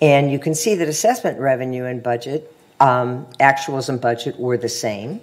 And you can see that assessment revenue and budget, um, actuals and budget were the same.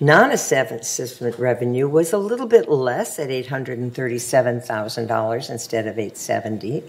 Non-assessment revenue was a little bit less at $837,000 instead of 870.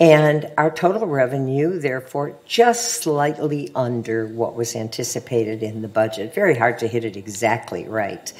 And our total revenue, therefore, just slightly under what was anticipated in the budget. Very hard to hit it exactly right.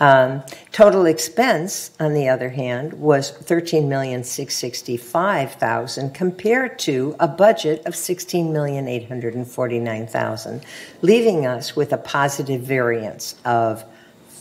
Um, total expense, on the other hand, was 13,665,000 compared to a budget of 16,849,000, leaving us with a positive variance of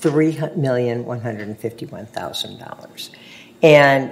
$3,151,000. And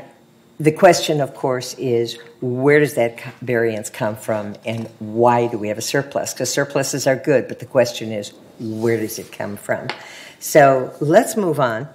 the question, of course, is where does that variance come from and why do we have a surplus? Because surpluses are good, but the question is where does it come from? So let's move on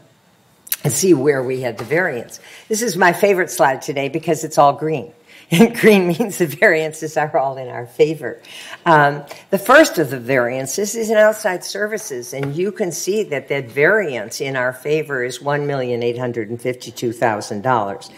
and see where we had the variance. This is my favorite slide today because it's all green. And green means the variances are all in our favor. Um, the first of the variances is in outside services, and you can see that that variance in our favor is $1,852,000.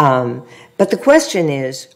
Um, but the question is,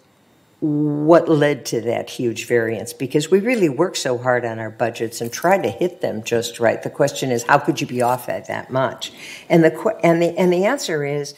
what led to that huge variance? Because we really work so hard on our budgets and try to hit them just right. The question is, how could you be off at that much? And the and the and the answer is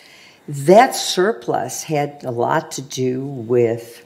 that surplus had a lot to do with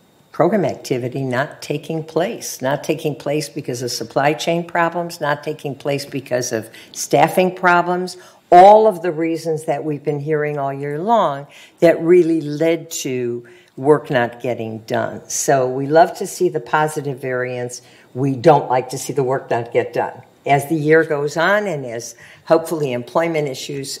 program activity not taking place, not taking place because of supply chain problems, not taking place because of staffing problems, all of the reasons that we've been hearing all year long that really led to work not getting done. So we love to see the positive variance. We don't like to see the work not get done. As the year goes on and as hopefully employment issues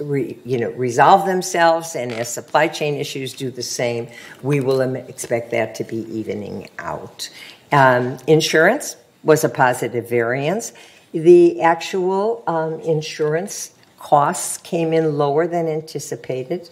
re, you know, resolve themselves and as supply chain issues do the same, we will expect that to be evening out. Um, insurance was a positive variance. The actual um, insurance costs came in lower than anticipated.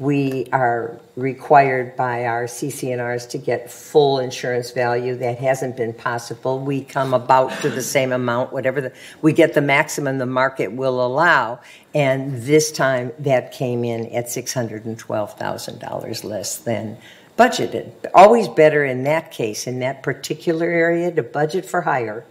We are required by our CC&Rs to get full insurance value. That hasn't been possible. We come about to the same amount, whatever the, we get the maximum the market will allow. And this time that came in at $612,000 less than budgeted. Always better in that case, in that particular area, to budget for higher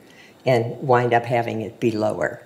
and wind up having it be lower.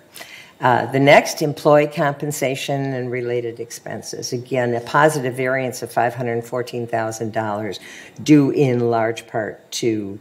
Uh, the next, employee compensation and related expenses. Again, a positive variance of $514,000 due in large part to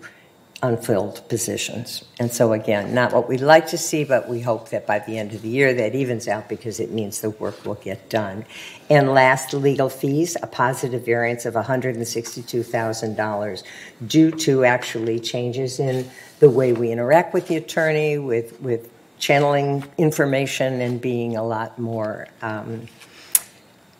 unfilled positions. And so, again, not what we'd like to see, but we hope that by the end of the year that evens out because it means the work will get done. And last, legal fees, a positive variance of $162,000 due to actually changes in the way we interact with the attorney, with, with channeling information and being a lot more um,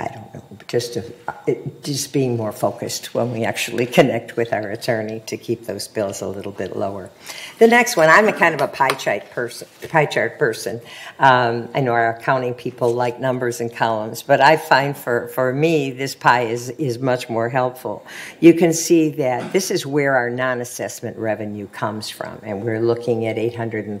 I don't know, just to, it, just being more focused when we actually connect with our attorney to keep those bills a little bit lower. The next one, I'm a kind of a pie chart person. Pie chart person. Um, I know our accounting people like numbers and columns, but I find for, for me this pie is is much more helpful. You can see that this is where our non-assessment revenue comes from, and we're looking at eight hundred and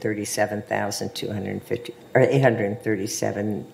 thirty-seven thousand two hundred fifty or eight hundred thirty-seven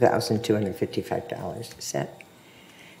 $1,255 set.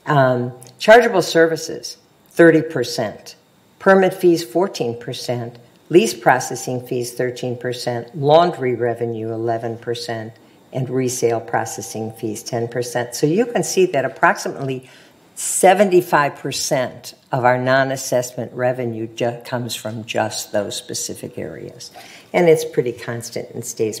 Um, chargeable services, 30%. Permit fees, 14%. Lease processing fees, 13%. Laundry revenue, 11%. And resale processing fees, 10%. So you can see that approximately 75% of our non assessment revenue ju- comes from just those specific areas. And it's pretty constant and stays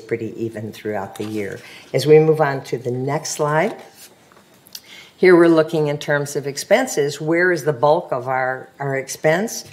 pretty even throughout the year. As we move on to the next slide, Here we're looking in terms of expenses. Where is the bulk of our, our expense?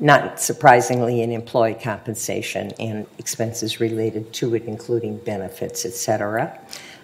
Not surprisingly, in employee compensation and expenses related to it, including benefits, et cetera.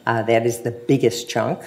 Uh, that is the biggest chunk.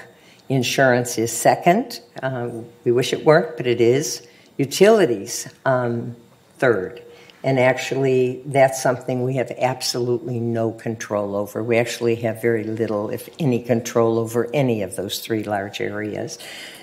Insurance is second. Um, we wish it weren't, but it is. Utilities, um, third. And actually, that's something we have absolutely no control over. We actually have very little, if any, control over any of those three large areas.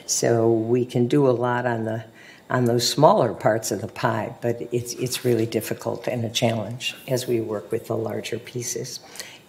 So we can do a lot on the on those smaller parts of the pie, but it's it's really difficult and a challenge as we work with the larger pieces.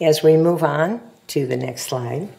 As we move on to the next slide.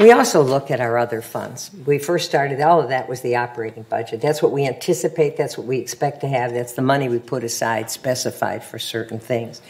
We also look at our other funds. We first started, all of that was the operating budget. That's what we anticipate, that's what we expect to have, that's the money we put aside specified for certain things.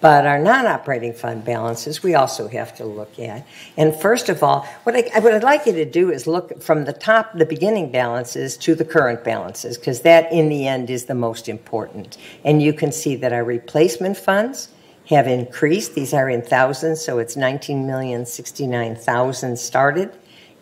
But our non operating fund balances, we also have to look at. And first of all, what, I, what I'd like you to do is look from the top, the beginning balances, to the current balances, because that in the end is the most important. And you can see that our replacement funds, have increased. These are in thousands, so it's 19,069,000 started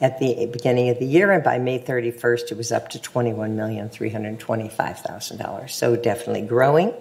at the beginning of the year, and by May 31st, it was up to $21,325,000. So definitely growing.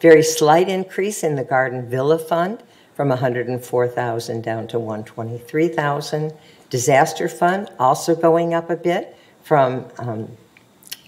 Very slight increase in the Garden Villa Fund from 104,000 down to 123,000. Disaster Fund also going up a bit from um,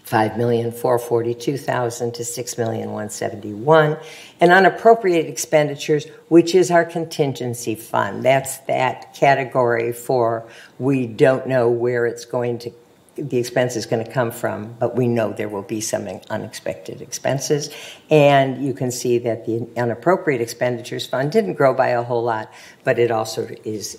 5,442,000 to 6,171. And unappropriated expenditures, which is our contingency fund. That's that category for we don't know where it's going to the expense is going to come from, but we know there will be some unexpected expenses. And you can see that the unappropriated expenditures fund didn't grow by a whole lot, but it also is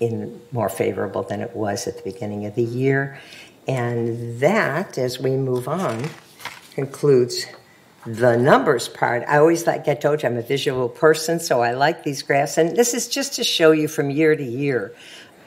in more favorable than it was at the beginning of the year. And that, as we move on, concludes the numbers part. I always like I told you I'm a visual person, so I like these graphs. And this is just to show you from year to year,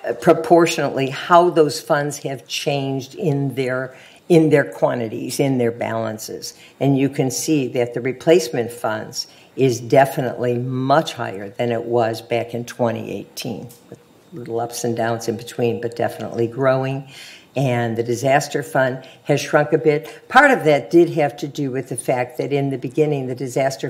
uh, proportionately, how those funds have changed in their in their quantities, in their balances. And you can see that the replacement funds is definitely much higher than it was back in 2018, with little ups and downs in between, but definitely growing and the disaster fund has shrunk a bit. Part of that did have to do with the fact that in the beginning, the disaster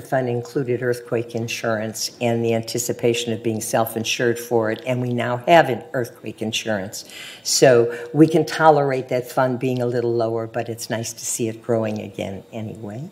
fund included earthquake insurance and the anticipation of being self insured for it, and we now have an earthquake insurance. So we can tolerate that fund being a little lower, but it's nice to see it growing again anyway.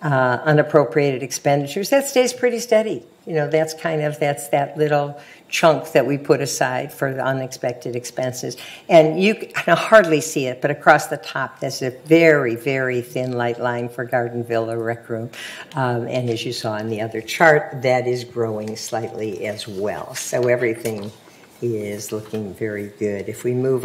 Uh, unappropriated expenditures, that stays pretty steady. You know, that's kind of, that's that little chunk that we put aside for the unexpected expenses. And you can hardly see it, but across the top, there's a very, very thin light line for Garden Villa Rec Room. Um, and as you saw in the other chart, that is growing slightly as well. So everything is looking very good. If we move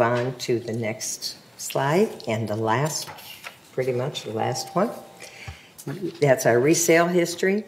on to the next slide and the last, pretty much the last one, that's our resale history.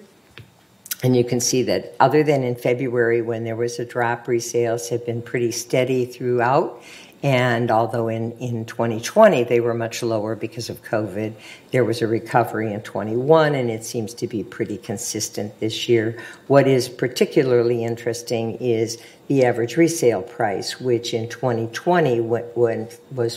And you can see that other than in February when there was a drop, resales have been pretty steady throughout. And although in, in 2020 they were much lower because of COVID, there was a recovery in 21 and it seems to be pretty consistent this year. What is particularly interesting is the average resale price, which in 2020 was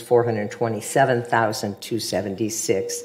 427,276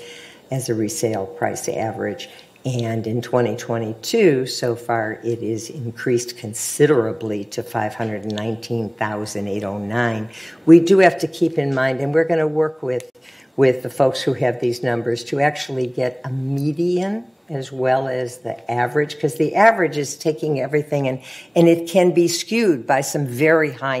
as a resale price average. And in 2022, so far, it is increased considerably to 519,809. We do have to keep in mind, and we're going to work with, with the folks who have these numbers to actually get a median as well as the average, because the average is taking everything and, and it can be skewed by some very high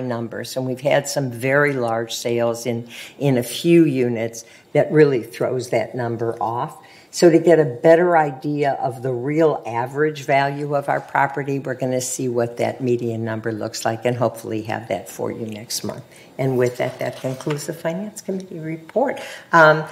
numbers. And we've had some very large sales in, in a few units that really throws that number off. So to get a better idea of the real average value of our property, we're going to see what that median number looks like and hopefully have that for you next month. And with that, that concludes the Finance Committee report. Um,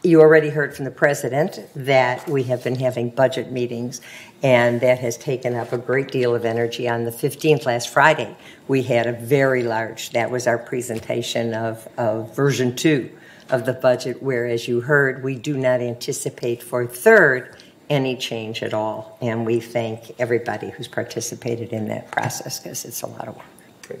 you already heard from the president that we have been having budget meetings, and that has taken up a great deal of energy. On the 15th, last Friday, we had a very large, that was our presentation of, of version two of the budget, where, as you heard, we do not anticipate for third any change at all. And we thank everybody who's participated in that process because it's a lot of work. Great,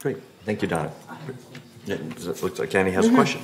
great. Thank you, Donna. It looks like Annie has a Mhm. question.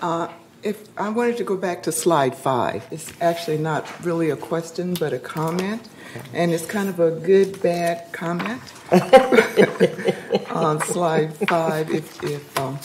Uh, If, I wanted to go back to slide five. It's actually not really a question, but a comment, and it's kind of a good, bad comment. On slide five, if, if, um,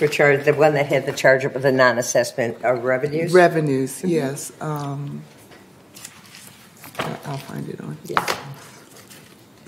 Which are the one that had the charge of the non-assessment of revenues? revenues, yes. um, I'll find it on.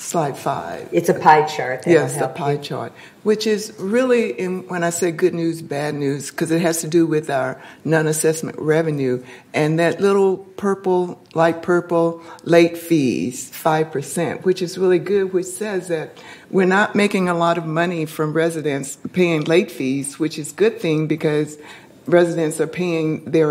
Slide five. It's a pie chart. Yes, a pie you. chart, which is really, in, when I say good news, bad news, because it has to do with our non-assessment revenue. And that little purple, light purple, late fees, 5%, which is really good, which says that we're not making a lot of money from residents paying late fees, which is good thing because residents are paying their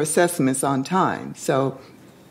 assessments on time. So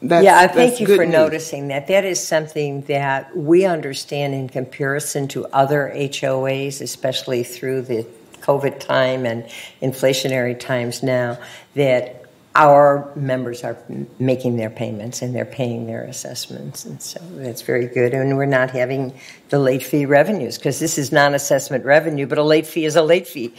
that's, yeah, thank you for news. noticing that. That is something that we understand in comparison to other HOAs, especially through the COVID time and inflationary times now, that our members are making their payments and they're paying their assessments. And so that's very good. And we're not having the late fee revenues because this is non assessment revenue, but a late fee is a late fee.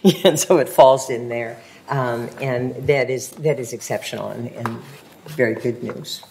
and so it falls in there. Um, and that is, that is exceptional and, and very good news.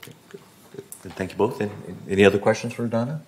Good, Thank you both. Any other questions for Donna?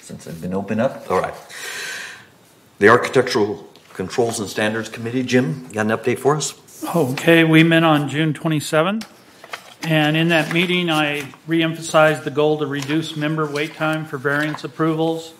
Since I've been open up? All right. The Architectural Controls and Standards Committee, Jim, you got an update for us? Okay, we met on June 27th, and in that meeting, I reemphasized the goal to reduce member wait time for variance approvals,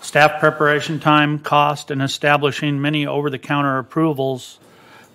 staff preparation time, cost, and establishing many over-the-counter approvals,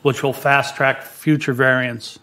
which will fast-track future variance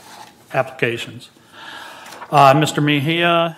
applications. Uh, Mr. Mejia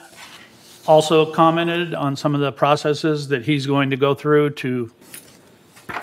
also commented on some of the processes that he's going to go through to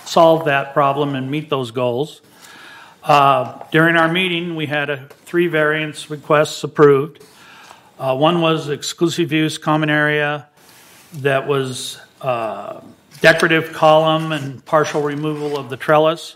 solve that problem and meet those goals. Uh, During our meeting, we had a- three variance requests approved. Uh, One was exclusive use common area that was uh, decorative column and partial removal of the trellis.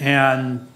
And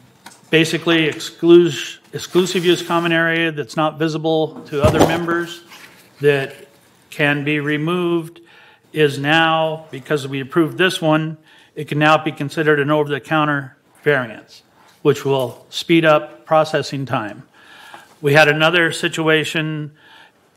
basically exclus- exclusive use common area that's not visible to other members that can be removed is now, because we approved this one, it can now be considered an over-the-counter variance, which will speed up processing time. We had another situation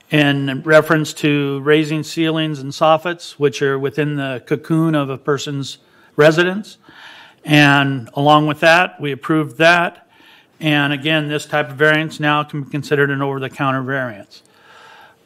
in reference to raising ceilings and soffits, which are within the cocoon of a person's residence. And along with that, we approved that. And again, this type of variance now can be considered an over-the-counter variance.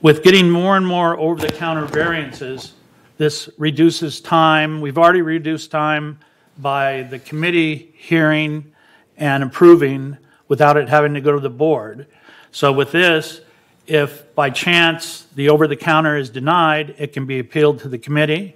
With getting more and more over-the-counter variances, this reduces time. We've already reduced time by the committee hearing and approving without it having to go to the board. So with this, if by chance the over-the-counter is denied, it can be appealed to the committee.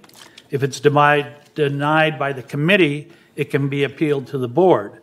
If it's denied, denied by the committee, it can be appealed to the board.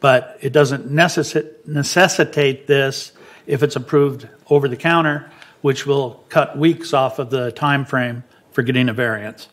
But it doesn't necessi- necessitate this if it's approved over-the-counter, which will cut weeks off of the time frame for getting a variance.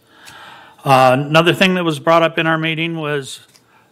Uh, Another thing that was brought up in our meeting was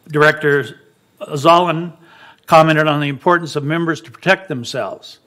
Director Zollin commented on the importance of members to protect themselves.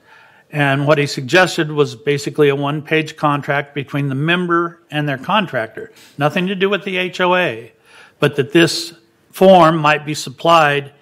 And what he suggested was basically a one-page contract between the member and their contractor. Nothing to do with the HOA, but that this form might be supplied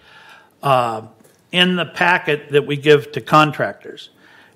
uh, in the packet that we give to contractors.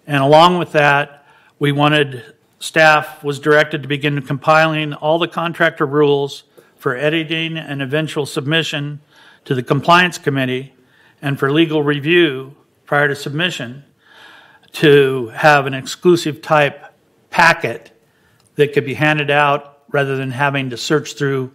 And along with that, we wanted, staff was directed to begin compiling all the contractor rules for editing and eventual submission to the compliance committee and for legal review prior to submission to have an exclusive type packet that could be handed out rather than having to search through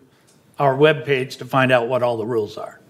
our web page to find out what all the rules are.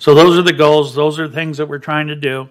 So those are the goals, those are the things that we're trying to do.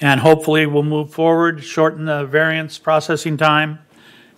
And hopefully we'll move forward, shorten the variance processing time.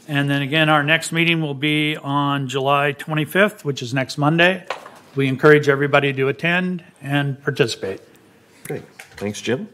And then again, our next meeting will be on July 25th, which is next Monday. We encourage everybody to attend and participate. Great. Thanks, Jim.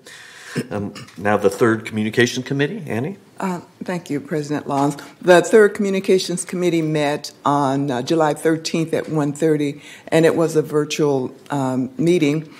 Um, Now the third Communication Committee, Annie? Uh, Thank you, President Laws. The Third Communications Committee met on uh, July 13th at 1:30, and it was a virtual um, meeting.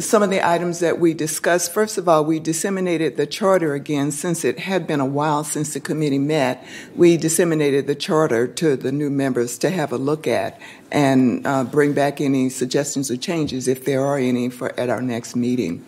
Some of the items that we discussed. First of all, we disseminated the charter again since it had been a while since the committee met. We disseminated the charter to the new members to have a look at and uh, bring back any suggestions or changes if there are any for at our next meeting.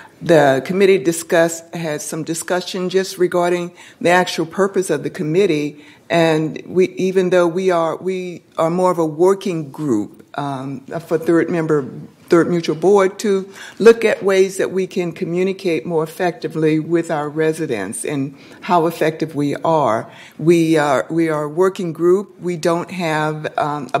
The committee discussed had some discussion just regarding the actual purpose of the committee, and we even though we are we are more of a working group um, for third member Third Mutual Board to look at ways that we can communicate more effectively with our residents and how effective we are. We are, we are a working group. We don't have um, a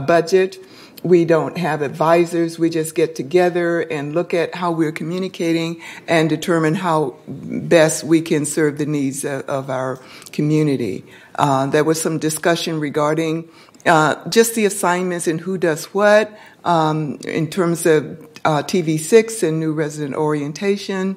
budget. We don't have advisors. We just get together and look at how we're communicating and determine how best we can serve the needs of, of our community. Uh, there was some discussion regarding uh, just the assignments and who does what um, in terms of uh, TV6 and new resident orientation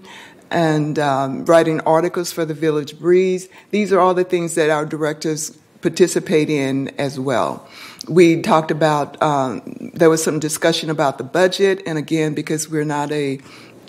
and um, writing articles for the Village Breeze. These are all the things that our directors participate in as well. We talked about, um, there was some discussion about the budget, and again, because we're not a,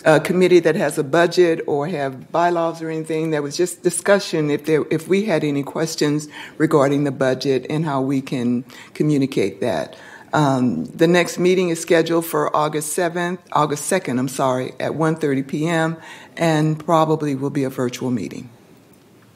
a, committee that has a budget or have bylaws or anything, there was just discussion if there, if we had any questions regarding the budget and how we can communicate that. Um, the next meeting is scheduled for August 7th, August 2nd, I'm sorry, at 1:30 p.m., and probably will be a virtual meeting.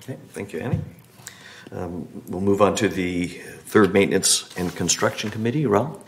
Okay, thank you, Annie. Um, We'll move on to the Third Maintenance and Construction Committee. Ralph?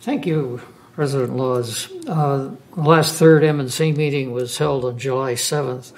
Thank you, President Laws. Uh, The last third M and C meeting was held on July 7th.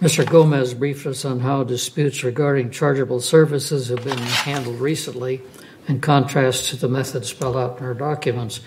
Mr. Gomez briefed us on how disputes regarding chargeable services have been handled recently in contrast to the method spelled out in our documents.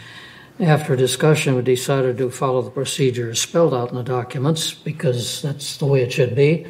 After discussion, we decided to follow the procedures spelled out in the documents because that's the way it should be.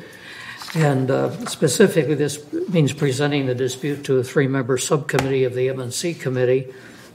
And uh, specifically, this means presenting the dispute to a three-member subcommittee of the M&C committee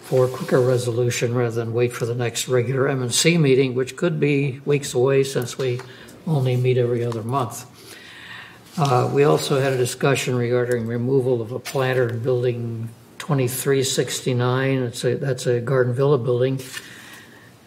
for quicker resolution rather than wait for the next regular M&C meeting, which could be weeks away since we only meet every other month. Uh, we also had a discussion regarding removal of a planter in building 2369. It's a, that's a Garden Villa building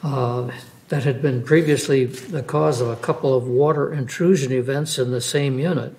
uh, that had been previously the cause of a couple of water intrusion events in the same unit.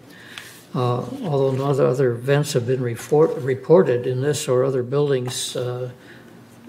Uh, although no other events have been report, reported in this or other buildings, uh,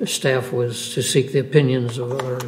staff was to seek the opinions of our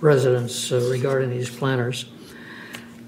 residents uh, regarding these planters.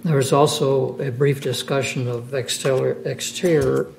There was also a brief discussion of exterior, exterior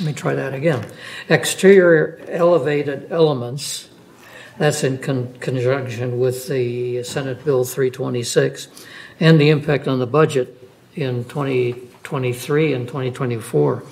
let me try that again. Exterior elevated elements, that's in con- conjunction with the Senate Bill 326, and the impact on the budget in 2023 and 2024.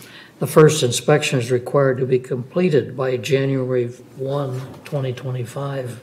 The first inspection is required to be completed by January 1, 2025.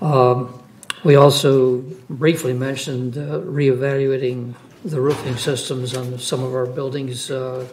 Um, we also briefly mentioned uh, reevaluating the roofing systems on some of our buildings. Uh,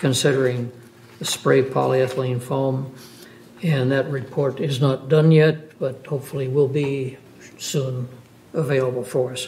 considering spray polyethylene foam. And that report is not done yet, but hopefully will be soon available for us.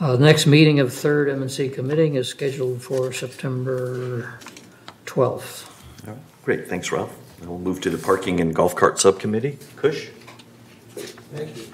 Uh, the next meeting of third M&C committee is scheduled for September 12th. All right, Great, thanks, Ralph. And We'll move to the Parking and Golf Cart Subcommittee. Kush? Thank you.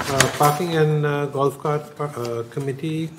Uh, Parking and uh, Golf Cart uh, Committee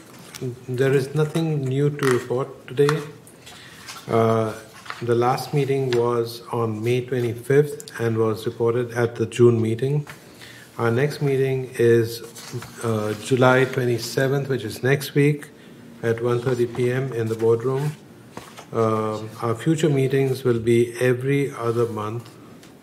there is nothing new to report today. Uh, the last meeting was on May 25th and was reported at the June meeting. Our next meeting is uh, July 27th, which is next week at 1.30 p.m. in the boardroom. Uh, our future meetings will be every other month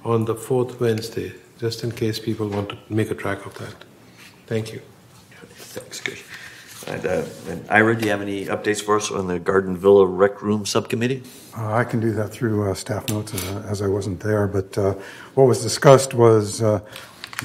on the fourth Wednesday, just in case people want to make a track of that. Thank you. Thanks, Kush. And, uh, and Ira, do you have any updates for us on the Garden Villa Rec Room Subcommittee? Uh, I can do that through uh, staff notes as, as I wasn't there, but uh, what was discussed was uh,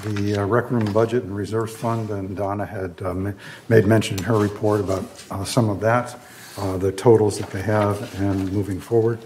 the uh, rec room budget and reserves fund, and Donna had um, made mention in her report about uh, some of that, uh, the totals that they have, and moving forward.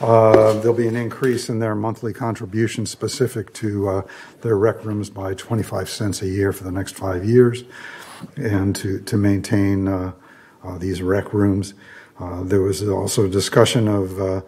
Uh, there'll be an increase in their monthly contribution specific to uh, their rec rooms by 25 cents a year for the next five years and to, to maintain uh, uh, these rec rooms. Uh, there was also discussion of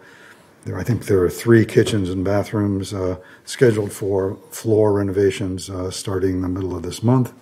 There, I think there are three kitchens and bathrooms uh, scheduled for floor renovations uh, starting the middle of this month.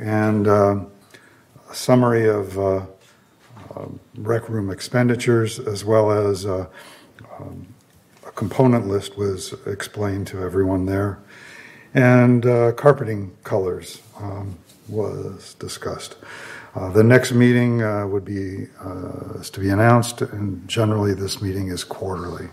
And uh, a summary of uh, um, rec room expenditures as well as uh, um, a component list was explained to everyone there. And uh, carpeting colors um, was discussed. Uh, The next meeting uh, would be, uh, is to be announced, and generally this meeting is quarterly,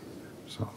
so.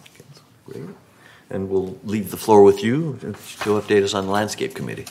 Great. And we'll leave the floor with you to update us on the landscape committee.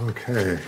Okay.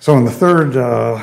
So in the third uh,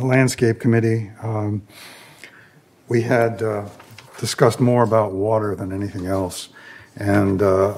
landscape committee, um, we had uh, discussed more about water than anything else. And uh,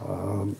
a um,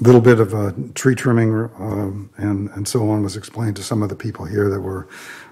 little bit of uh, tree trimming um, and, and so on was explained to some of the people here that were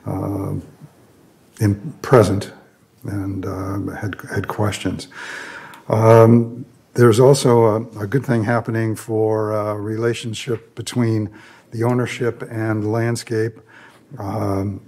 uh, in, present and uh, had, had questions. Um, there's also a, a, good thing happening for a relationship between the ownership and landscape. Um,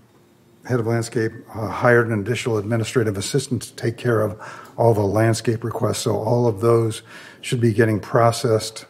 head of landscape uh, hired an additional administrative assistant to take care of all the landscape requests. So all of those should be getting processed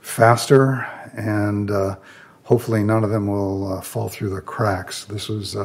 faster, and uh, hopefully none of them will uh, fall through the cracks. This was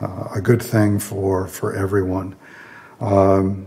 uh, a good thing for for everyone. Um,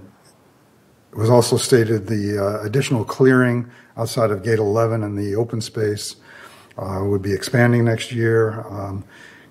it was also stated the uh, additional clearing outside of Gate 11 and the open space uh, would be expanding next year. Um,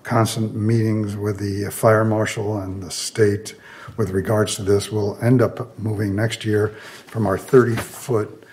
constant meetings with the fire marshal and the state with regards to this will end up moving next year from our 30 foot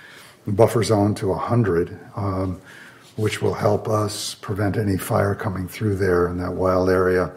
buffer zone to 100, um, which will help us prevent any fire coming through there in that wild area.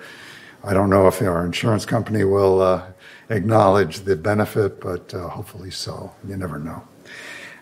I don't know if our insurance company will uh, acknowledge the benefit, but uh, hopefully so. You never know.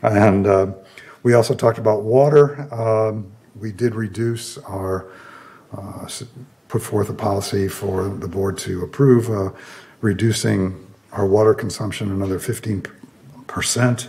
And uh, we also talked about water. Um, we did reduce our, uh, put forth a policy for the board to approve, uh, reducing our water consumption another 15%.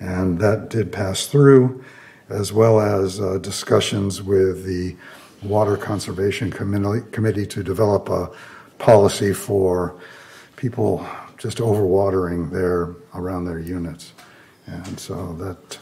And that did pass through, as well as uh, discussions with the Water Conservation Committee, Committee to develop a policy for people just overwatering their around their units. And so that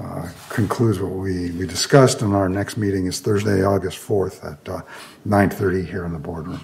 uh, concludes what we, we discussed, and our next meeting is Thursday, August 4th at uh, 9:30 here in the boardroom.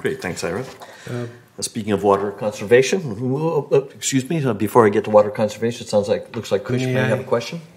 Great, thanks, Ira. Uh, Speaking of water conservation, oh, excuse me, uh, before I get to water conservation, it sounds like, looks like Kush may May I- have a question or comment?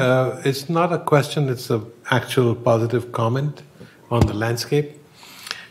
Uh, It's not a question, it's an actual positive comment on the landscape.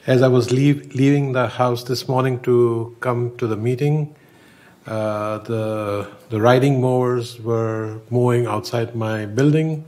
As I was leave, leaving the house this morning to come to the meeting, uh, the, the riding mowers were mowing outside my building.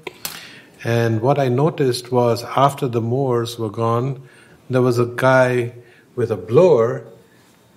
And what I noticed was after the mowers were gone, there was a guy with a blower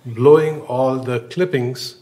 blowing all the clippings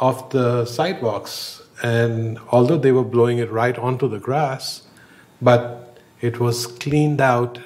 off the sidewalks. And although they were blowing it right onto the grass, but it was cleaned out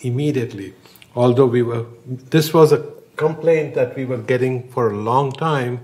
immediately. Although we were, this was a complaint that we were getting for a long time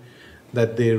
that they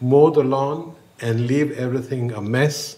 mow the lawn and leave everything a mess.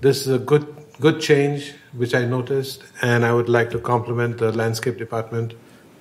This is a good good change which I noticed, and I would like to compliment the landscape department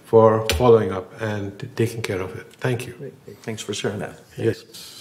for following up and t- taking care of it. Thank you. Thanks for sharing that. Yes.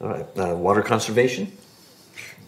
All right, uh, water conservation?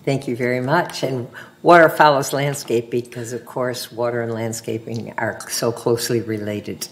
Thank you very much. And water follows landscape because, of course, water and landscaping are so closely related.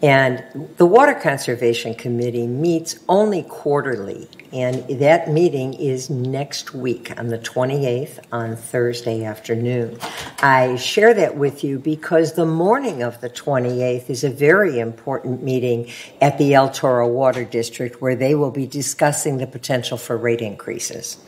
And the Water Conservation Committee meets only quarterly, and that meeting is next week on the 28th on Thursday afternoon. I share that with you because the morning of the 28th is a very important meeting at the El Toro Water District where they will be discussing the potential for rate increases.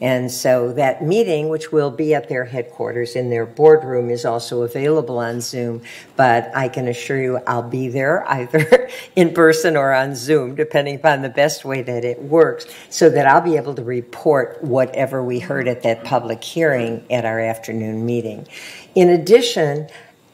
And so that meeting, which will be at their headquarters in their boardroom, is also available on Zoom. But I can assure you I'll be there either in person or on Zoom, depending upon the best way that it works, so that I'll be able to report whatever we heard at that public hearing at our afternoon meeting. In addition,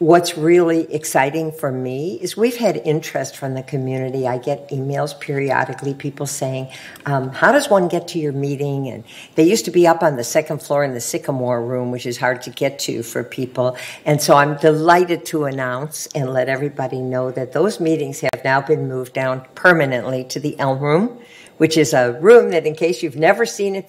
What's really exciting for me is we've had interest from the community. I get emails periodically, people saying, um, How does one get to your meeting? And they used to be up on the second floor in the Sycamore room, which is hard to get to for people. And so I'm delighted to announce and let everybody know that those meetings have now been moved down permanently to the Elm Room which is a room that, in case you've never seen it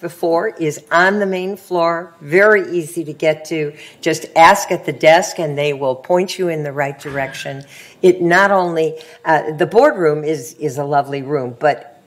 before, is on the main floor, very easy to get to. Just ask at the desk and they will point you in the right direction. It not only, uh, the boardroom is, is a lovely room, but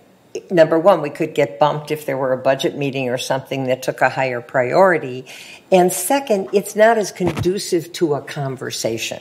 number one, we could get bumped if there were a budget meeting or something that took a higher priority. And second, it's not as conducive to a conversation.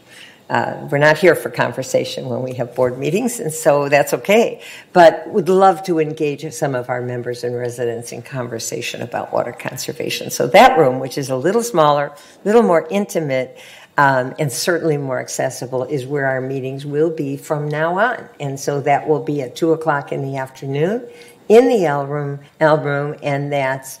Uh, we're not here for conversation when we have board meetings, and so that's okay. But we'd love to engage some of our members and residents in conversation about water conservation. So that room, which is a little smaller, a little more intimate, um, and certainly more accessible, is where our meetings will be from now on. And so that will be at two o'clock in the afternoon in the Elm room, Elm room, and that's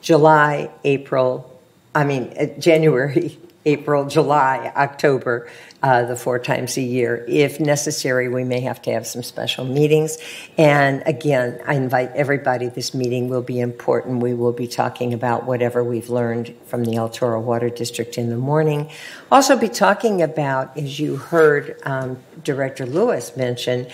July, April, I mean uh, January, April, July, October, uh, the four times a year. If necessary, we may have to have some special meetings. And again, I invite everybody. This meeting will be important. We will be talking about whatever we've learned from the El Toro Water District in the morning. Also, be talking about, as you heard um, Director Lewis mention,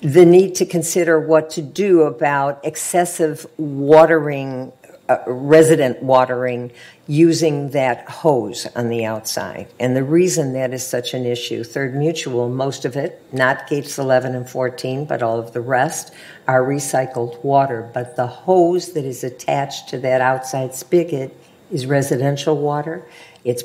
the need to consider what to do about excessive watering uh, resident watering using that hose on the outside. And the reason that is such an issue, Third Mutual, most of it, not gates 11 and 14, but all of the rest, are recycled water. But the hose that is attached to that outside spigot is residential water. It's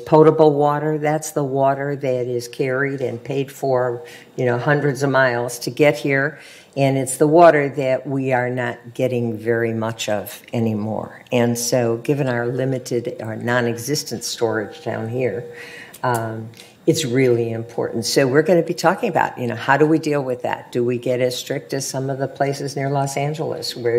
potable water. That's the water that is carried and paid for, you know, hundreds of miles to get here and it's the water that we are not getting very much of anymore. And so, given our limited or non existent storage down here, um, it's really important. So we're going to be talking about, you know, how do we deal with that? Do we get as strict as some of the places near Los Angeles where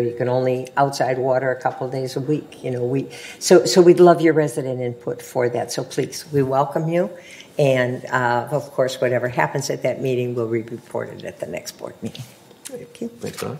you can only outside water a couple days a week? You know, we so so we'd love your resident input for that. So please, we welcome you, and uh, of course, whatever happens at that meeting will be reported at the next board meeting. Thank you. Thanks, Don.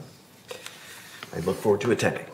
I look forward to attending.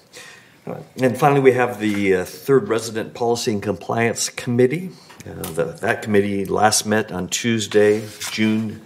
Uh, And finally, we have the uh, Third Resident Policy and Compliance Committee. Uh, the- That committee last met on Tuesday, June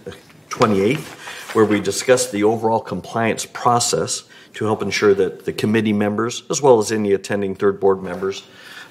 28th, where we discussed the overall compliance process to help ensure that the committee members, as well as any attending third board members,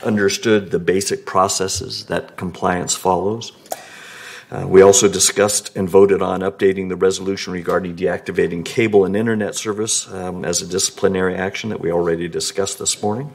understood the basic processes that compliance follows. Uh, We also discussed and voted on updating the resolution regarding deactivating cable and internet service um, as a disciplinary action that we already discussed this morning.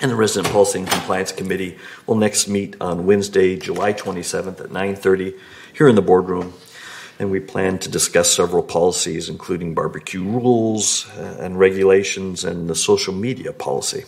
And the Resident Policy and Compliance Committee will next meet on Wednesday, July 27th at 9:30 here in the boardroom. And we plan to discuss several policies, including barbecue rules uh, and regulations and the social media policy.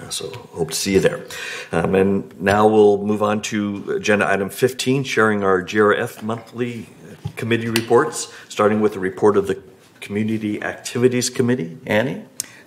Uh, So hope to see you there. Um, And now we'll move on to agenda item 15, sharing our GRF monthly committee reports, starting with the report of the Community Activities Committee. Annie?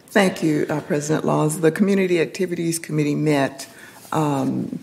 Thank you, uh, President Laws. The Community Activities Committee met, um,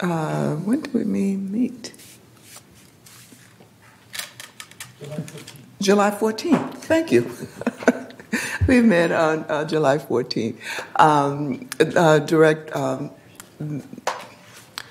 uh, when did we meet? July 14th. Thank you. We met on uh, July 14th. Um, uh, direct, um,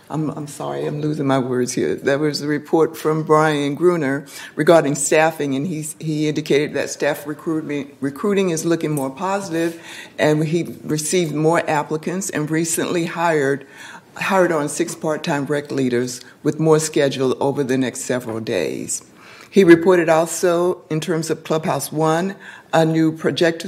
I'm, I'm sorry, I'm losing my words here. There was a report from Brian Gruner regarding staffing, and he's, he indicated that staff recruitment, recruiting is looking more positive, and he received more applicants and recently hired hired on six part-time rec leaders with more scheduled over the next several days. He reported also, in terms of Clubhouse One, a new projector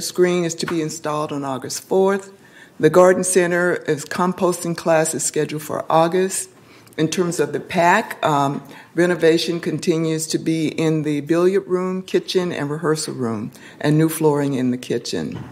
screen is to be installed on August 4th. The Garden Center is composting class is scheduled for August. In terms of the PAC, um, renovation continues to be in the billiard room, kitchen, and rehearsal room, and new flooring in the kitchen.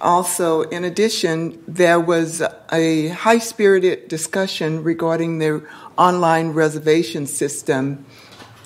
Also, in addition, there was a high spirited discussion regarding the online reservation system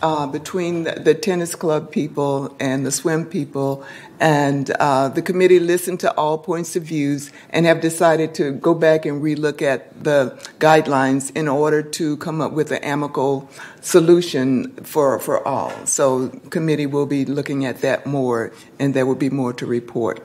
uh, between the, tennis club people and the swim people, and uh, the committee listened to all points of views and have decided to go back and relook at the guidelines in order to come up with an amicable solution for, for all. So committee will be looking at that more, and there will be more to report.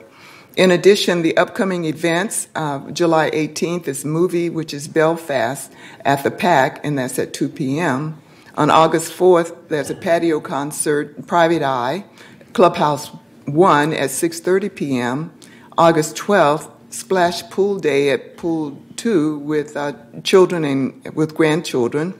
In addition, the upcoming events, uh, July 18th is movie, which is Belfast at the PAC, and that's at 2 p.m. On August 4th, there's a patio concert, Private Eye, Clubhouse 1 at 6:30 p.m. August 12th, Splash Pool Day at Pool 2 with uh, children and with grandchildren.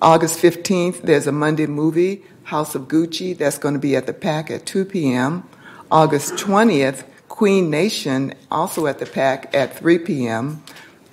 August 15th, there's a Monday movie, House of Gucci, that's going to be at the PAC at 2 p.m. August 20th, Queen Nation, also at the PAC at 3 p.m.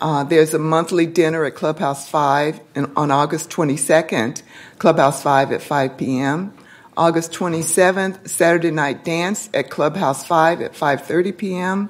Uh, there's a monthly dinner at Clubhouse 5 in, on August 22nd, Clubhouse 5 at 5 p.m. August 27th, Saturday night dance at Clubhouse 5 at 5:30 p.m.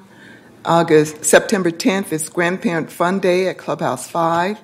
August September 10th is Grandparent Fun Day at Clubhouse 5.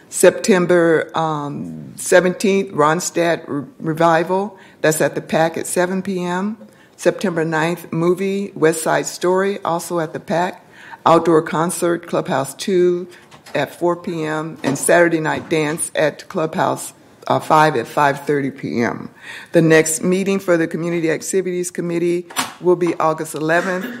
September um, 17th, Ronstadt Re- Revival. That's at the PAC at 7 p.m. September 9th, movie West Side Story, also at the PAC. Outdoor concert, Clubhouse 2 at 4 p.m. And Saturday night dance at Clubhouse uh, 5 at 5.30 p.m. The next meeting for the Community Activities Committee will be August 11th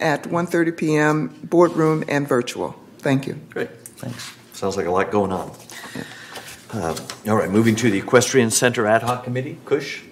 at 1.30 p.m., boardroom and virtual. Thank you. Great, thanks. Sounds like a lot going on. Uh, All right, moving to the Equestrian Center Ad Hoc Committee. Kush?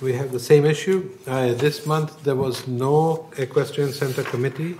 We have the same issue. Uh, This month, there was no equestrian center committee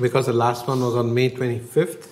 because the last one was on May 25th.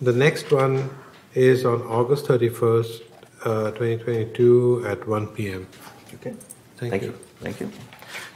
The next one is on August 31st, uh, 2022 at 1 PM. Okay. Thank Thank you. you, thank you.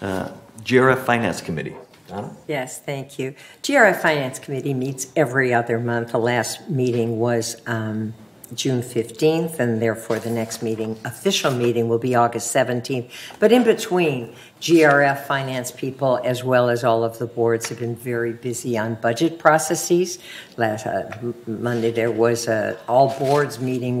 Uh, GRF Finance Committee. Donna? Yes, thank you. GRF Finance Committee meets every other month. The last meeting was um, June 15th, and therefore the next meeting, official meeting, will be August 17th. But in between, GRF finance people, as well as all of the boards, have been very busy on budget processes. Last uh, Monday, there was a all boards meeting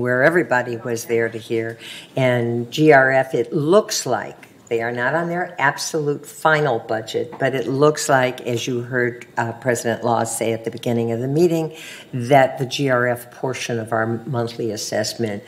where everybody was there to hear. And GRF, it looks like they are not on their absolute final budget, but it looks like, as you heard uh, President Laws say at the beginning of the meeting, that the GRF portion of our monthly assessment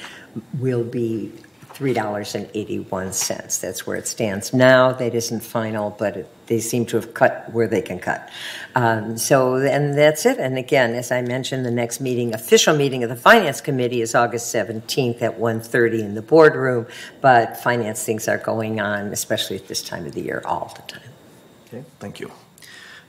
will be $3.81. That's where it stands now. That isn't final, but it, they seem to have cut where they can cut. Um, so, and that's it. And again, as I mentioned, the next meeting, official meeting of the Finance Committee is August 17th at 1.30 in the boardroom, but finance things are going on, especially at this time of the year, all the time. Okay, thank you.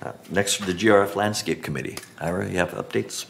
Uh, Next, the GRF Landscape Committee. Ira, you have updates?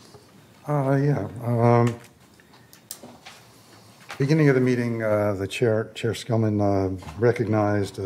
Uh, yeah. um, Beginning of the meeting, uh, the Chair, Chair Skillman uh, recognized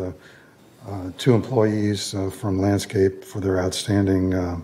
uh, two employees uh, from Landscape for their outstanding, uh,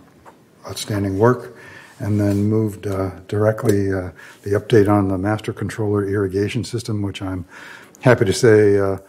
outstanding work, and then moved uh, directly the update on the master controller irrigation system, which I'm happy to say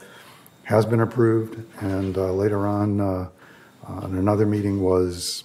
has been approved, and later on, uh, another meeting was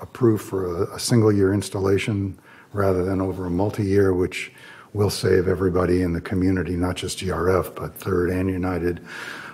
approved for a, a single-year installation rather than over a multi-year, which will save everybody in the community, not just GRF, but Third and United,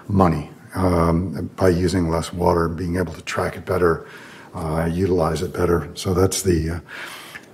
money um, by using less water, being able to track it better, uh, utilize it better. So that's the uh,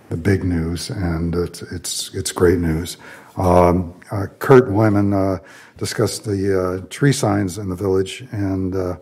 the big news, and it's it's it's great news. Um, uh, Kurt Wyman uh, discussed the uh, tree signs in the village, and uh,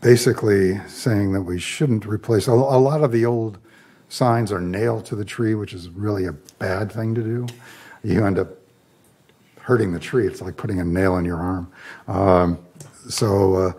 basically saying that we shouldn't replace a, a lot of the old signs are nailed to the tree, which is really a bad thing to do. You end up hurting the tree. It's like putting a nail in your arm. Um, so uh,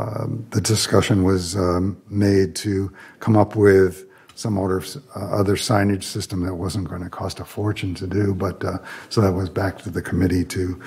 um, the discussion was um, made to come up with some other, uh, other signage system that wasn't going to cost a fortune to do. But uh, so that was back to the committee to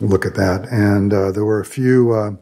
look at that. And uh, there were a few uh,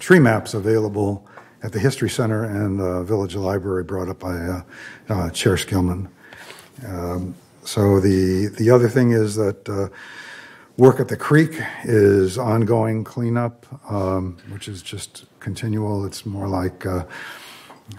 tree maps available at the History Center and the Village Library brought up by uh, Chair Skillman. Um, So the, the other thing is that work at the creek is ongoing cleanup, um, which is just continual. It's more like uh,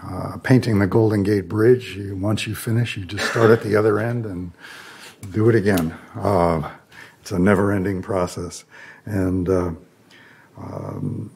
uh, painting the Golden Gate Bridge. You, once you finish, you just start at the other end and do it again. Uh, it's a never-ending process. And uh, um,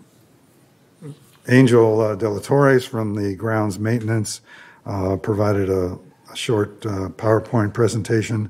Angel uh, De La Torres from the grounds maintenance uh, provided a, a short uh, PowerPoint presentation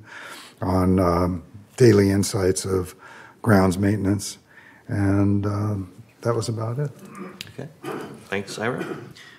on um, daily insights of grounds maintenance. And um, that was about it. Okay. Thanks, Ira.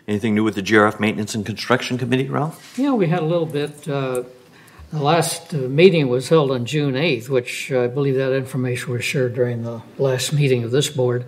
Anything new with the GRF Maintenance and Construction Committee, Ralph? Yeah, we had a little bit. Uh, the last uh, meeting was held on June 8th, which I believe that information was shared during the last meeting of this board.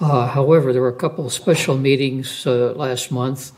Uh, however, there were a couple of special meetings uh, last month.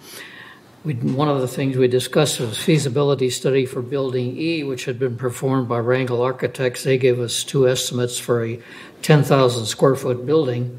We, one of the things we discussed was feasibility study for Building E, which had been performed by Wrangle Architects. They gave us two estimates for a 10,000 square foot building.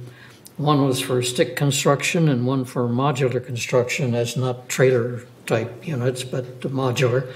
One was for stick construction and one for modular construction. That's not trailer type units, but modular.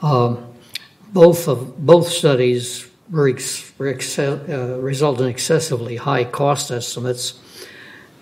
Um, both of both studies were, ex, were ex, uh, result in excessively high cost estimates.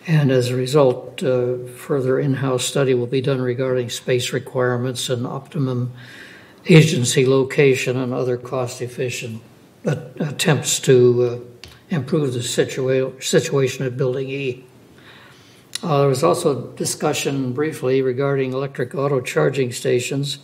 And as a result, uh, further in-house study will be done regarding space requirements and optimum agency location and other cost-efficient attempts to uh, improve the situa- situation at Building E. Uh, there was also discussion briefly regarding electric auto charging stations.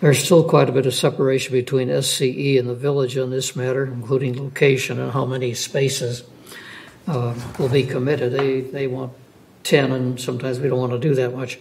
There's still quite a bit of separation between SCE and the village on this matter, including location and how many spaces uh, will be committed. They, they want 10, and sometimes we don't want to do that much.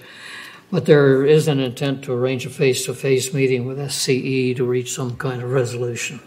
But there is an intent to arrange a face-to-face meeting with SCE to reach some kind of resolution.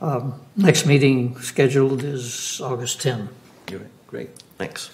Um, Next meeting scheduled is August 10. Great, thanks.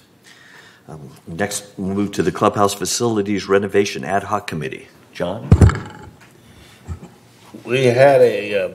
Um, Next, we'll move to the Clubhouse Facilities Renovation Ad Hoc Committee. John? We had a, uh,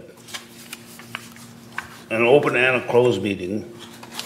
an open and a closed meeting.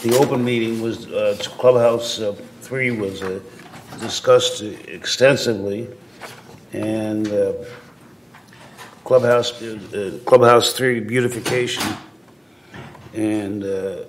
The open meeting was, uh, Clubhouse uh, Three was uh, discussed extensively, and uh, Clubhouse, uh, Clubhouse Three beautification, and uh,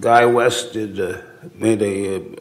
Guy West did, uh, made a,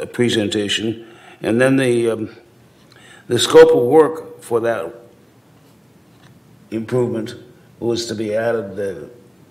a presentation, and then the, um, the scope of work for that improvement was to be added, the,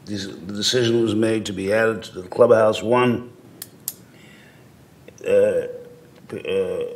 the decision was made to be added to the Clubhouse One uh, uh,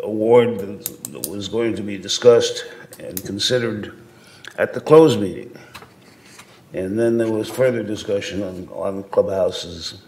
award that was going to be discussed and considered at the closed meeting. And then there was further discussion on, on Clubhouse's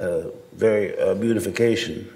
uh, very uh, beautification.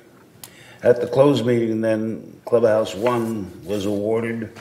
At the closed meeting, then Clubhouse One was awarded,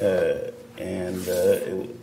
uh, and uh, it,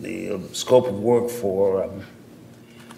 the um, scope of work for um,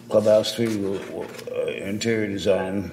Clubhouse 3 uh, interior design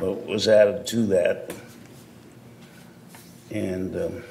uh, was added to that. And um,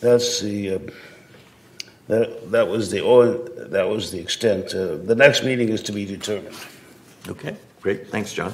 that's the, uh, that, that was the, that was the extent. Uh, the next meeting is to be determined. Okay, great, thanks, John.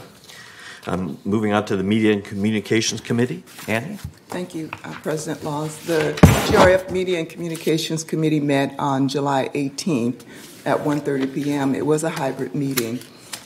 Um, Moving on to the Media and Communications Committee. Annie? Thank you, uh, President Laws. The GRF Media and Communications Committee met on July 18th at 1:30 p.m. It was a hybrid meeting.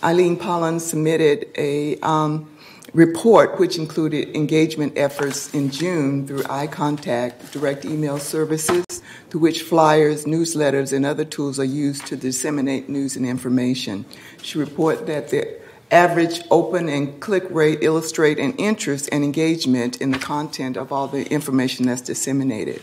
Eileen Paulin submitted a um, report which included engagement efforts in June through iContact, direct email services, through which flyers, newsletters, and other tools are used to disseminate news and information. She reported that the average open and click rate illustrate an interest and engagement in the content of all the information that's disseminated.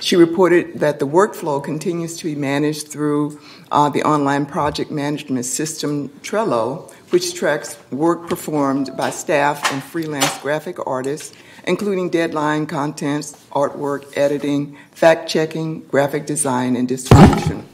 She reported that the workflow continues to be managed through uh, the online project management system Trello, which tracks work performed by staff and freelance graphic artists, including deadline contents, artwork, editing, fact checking, graphic design, and distribution.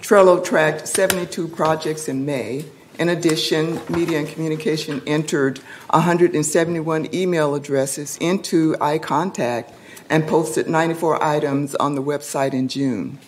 Trello tracked 72 projects in May in addition, Media and Communication entered 171 email addresses into iContact and posted 94 items on the website in June.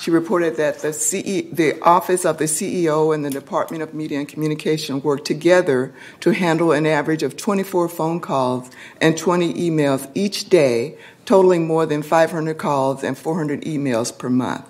She reported that the, CE, the Office of the CEO and the Department of Media and Communication worked together to handle an average of 24 phone calls and 20 emails each day, totaling more than 500 calls and 400 emails per month.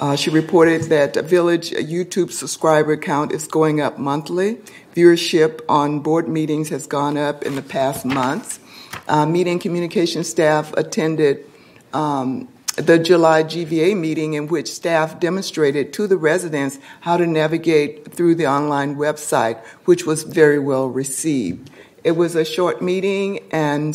Uh, She reported that the Village YouTube subscriber count is going up monthly. Viewership on board meetings has gone up in the past months. Uh, Meeting communication staff attended um, the July GVA meeting in which staff demonstrated to the residents how to navigate through the online website, which was very well received. It was a short meeting, and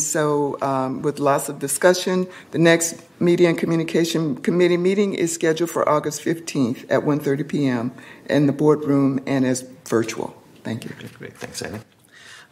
so um, with lots of discussion, the next Media and Communication Committee meeting is scheduled for August 15th at 1:30 p.m. in the boardroom and is virtual. Thank you. Great, thanks, Annie.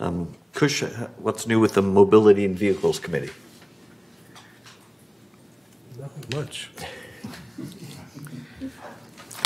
Um, Kush, uh, what's new with the Mobility and Vehicles Committee? Nothing much.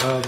Um,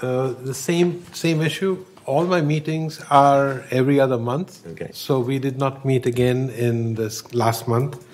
uh, The same, same issue. All my meetings are every other month. Okay. So we did not meet again in this last month.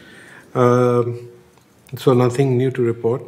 Um, So nothing new to report.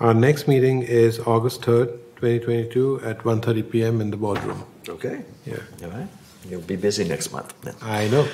Our next meeting is August 3rd, 2022 at 1:30 PM in the boardroom. Okay. Yeah. All right. You'll be busy next month. then. I know.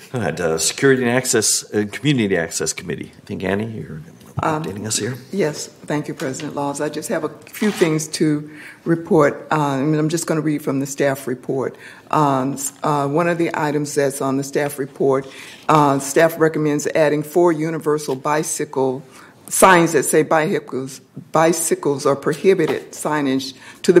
All right, uh, Security and Access, uh, Community Access Committee. I think, Annie, you're updating us here. Yes, thank you, President Laws. I just have a few things to report, uh, I'm just going to read from the staff report. Um, uh, One of the items that's on the staff report, uh, staff recommends adding four universal bicycle signs that say bicycles, bicycles are prohibited signage to the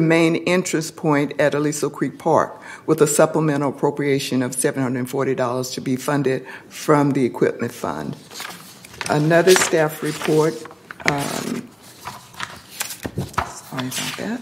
main entrance point at Aliso Creek Park with a supplemental appropriation of $740 to be funded from the equipment fund. Another staff report, um, sorry about that.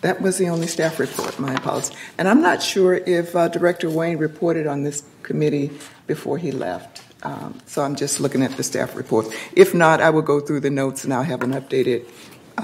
That was the only staff report, my apologies. And I'm not sure if uh, Director Wayne reported on this committee before he left. Um, So I'm just looking at the staff report. If not, I will go through the notes and I'll have an updated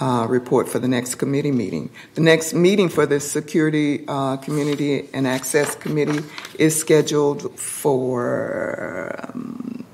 uh, report for the next committee meeting. The next meeting for the Security, uh, Community, and Access Committee is scheduled for um,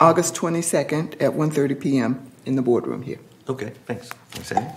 August 22nd at 1:30 PM in the boardroom here. Okay, thanks. Thanks, Annie.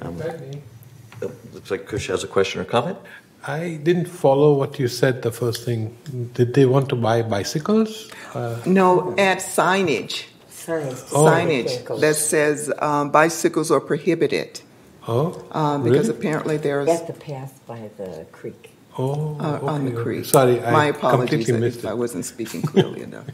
Um, uh, Looks like Kush has a question or comment. I didn't follow what you said the first thing. Did they want to buy bicycles? Uh, No, add signage. Oh. Signage that says um, bicycles are prohibited. Oh, uh, Because really? apparently there's, At the path by the creek. Oh, uh, on the okay, okay. creek. Sorry, I My apologies completely if missed I wasn't speaking clearly enough.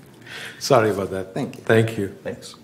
Sorry about that. Thank you. Thank you. Thanks.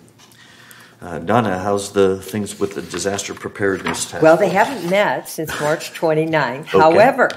Uh, Donna, how's the things with the disaster preparedness task? Well, they haven't met since March 29. Okay. However,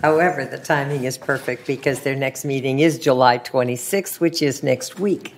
however, the timing is perfect because their next meeting is July 26th, which is next week.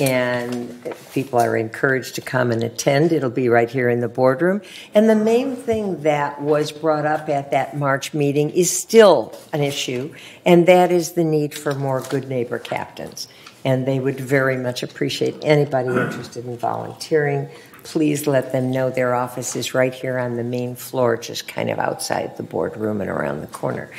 And people are encouraged to come and attend. It'll be right here in the boardroom. And the main thing that was brought up at that March meeting is still an issue, and that is the need for more good neighbor captains. And they would very much appreciate anybody interested in volunteering. Please let them know their office is right here on the main floor, just kind of outside the boardroom and around the corner.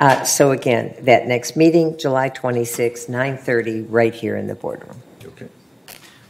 Uh, so again, that next meeting, July 26, 9:30, right here in the boardroom. Okay.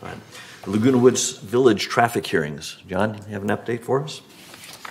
All right. Laguna Woods Village traffic hearings. John, you have an update for us?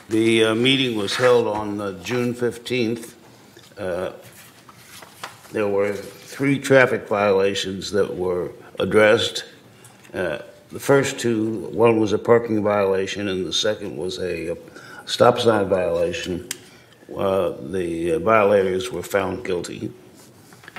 The uh, meeting was held on uh, June 15th. Uh, There were three traffic violations that were addressed. Uh, The first two, one was a parking violation, and the second was a uh, stop sign violation. Uh, The violators were found guilty.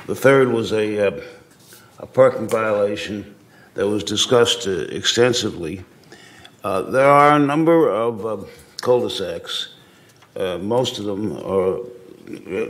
The third was a uh, a parking violation that was discussed uh, extensively. Uh, There are a number of uh, cul-de-sacs, uh, most of them are,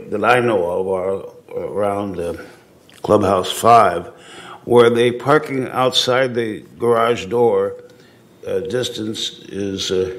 that I know of, are around uh, Clubhouse 5, where the parking outside the garage door uh, distance is uh,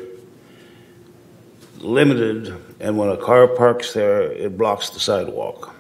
limited, and when a car parks there, it blocks the sidewalk.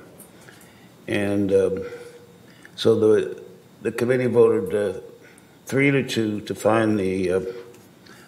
And um, so the, the committee voted uh, three to two to find the uh,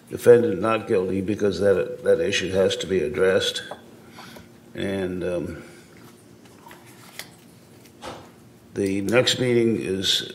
defendant not guilty because that, that issue has to be addressed. And um, the next meeting is,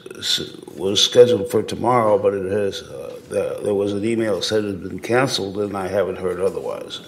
was scheduled for tomorrow, but it has, uh, there there was an email that said it had been canceled, and I haven't heard otherwise.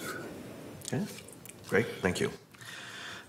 Okay, great, thank you.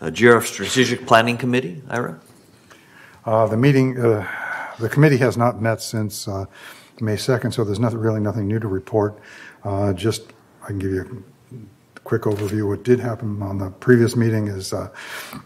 Uh, GRF Strategic Planning Committee, Ira? Uh, The meeting, uh, the committee has not met since uh, May 2nd, so there's nothing, really nothing new to report. Uh, Just, I can give you a quick overview. What did happen on the previous meeting is uh,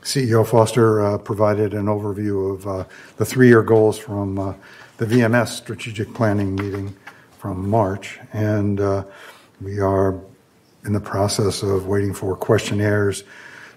CEO Foster uh, provided an overview of uh, the three-year goals from uh, the VMS strategic planning meeting from March, and uh, we are in the process of waiting for questionnaires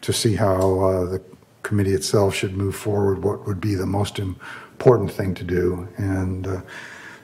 to see how uh, the committee itself should move forward, what would be the most important thing to do. And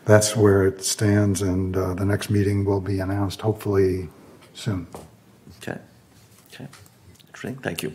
that's where it stands, and uh, the next meeting will be announced hopefully soon. Thank you.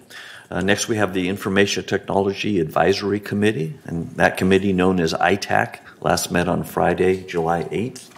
Uh, next, we have the Information Technology Advisory Committee, and that committee, known as ITAC, last met on Friday, July 8th.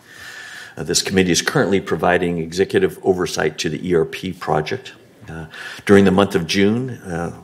Uh, this committee is currently providing executive oversight to the ERP project. Uh, during the month of June, uh,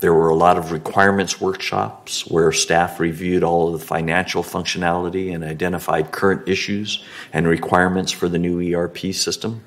there were a lot of requirements workshops where staff reviewed all of the financial functionality and identified current issues and requirements for the new ERP system.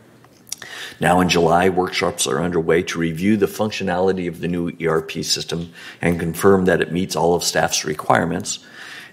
Now in July, workshops are underway to review the functionality of the new ERP system and confirm that it meets all of staff's requirements,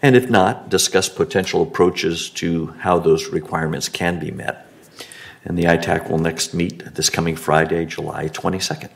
and if not, discuss potential approaches to how those requirements can be met. And the ITAC will next meet this coming Friday, July 22nd.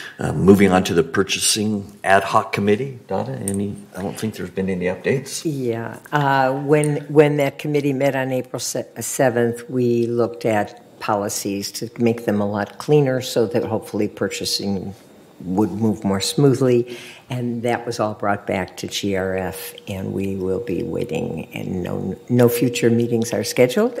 Uh, moving on to the purchasing ad hoc committee, Donna. Any? I don't think there's been any updates. Yeah, uh, when, when that committee met on April 7th, we looked at policies to make them a lot cleaner so that hopefully purchasing would move more smoothly. And that was all brought back to GRF, and we will be waiting, and no, no future meetings are scheduled,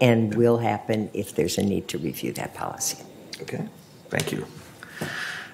and will happen if there's a need to review that policy. Okay, thank you.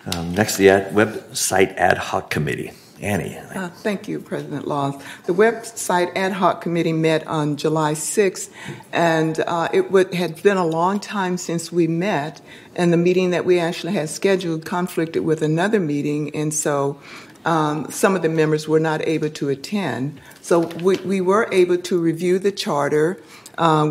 Um, next, the ad, website ad hoc committee. Annie. Uh, Thank you, President Laws. The website ad hoc committee met on July 6th, and uh, it would, had been a long time since we met, and the meeting that we actually had scheduled conflicted with another meeting, and so um, some of the members were not able to attend. So we, we were able to review the charter. Uh,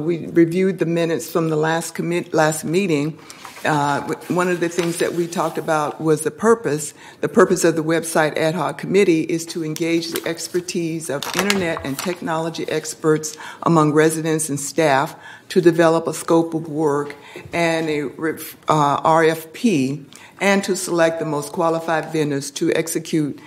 we reviewed the minutes from the last commit, last meeting, uh, one of the things that we talked about was the purpose. The purpose of the website ad hoc committee is to engage the expertise of internet and technology experts among residents and staff to develop a scope of work and a uh, RFP and to select the most qualified vendors to execute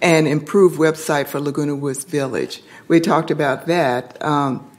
an improved website for Laguna Woods Village. We talked about that. Um,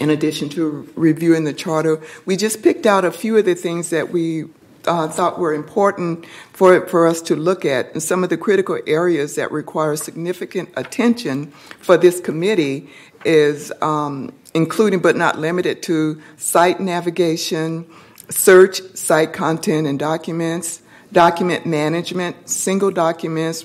in addition to reviewing the charter. We just picked out a few of the things that we uh, thought were important for, for us to look at and some of the critical areas that require significant attention for this committee is um, including but not limited to site navigation, search, site content and documents, document management, single documents,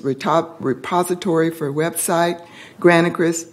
repository for website, Granicus,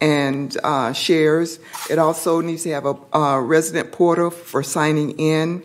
and uh, shares. It also needs to have a, a resident portal for signing in,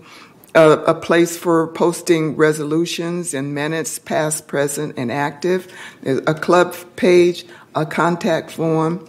a, a, place for posting resolutions and minutes, past, present, and active, a club page, a contact form.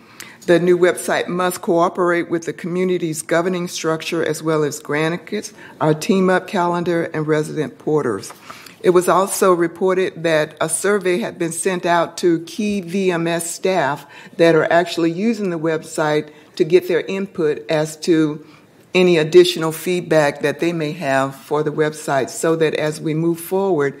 The new website must cooperate with the community's governing structure as well as Granicus, our team up calendar, and resident porters. It was also reported that a survey had been sent out to key VMS staff that are actually using the website to get their input as to any additional feedback that they may have for the website so that as we move forward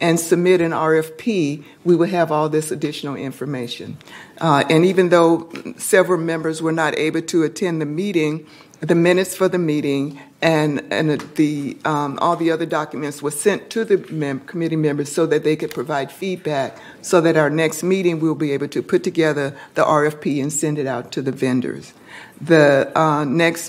and submit an RFP, we will have all this additional information. Uh, and even though several members were not able to attend the meeting, the minutes for the meeting and, and the, um, all the other documents were sent to the mem- committee members so that they could provide feedback, so that our next meeting, we'll be able to put together the RFP and send it out to the vendors. The uh, next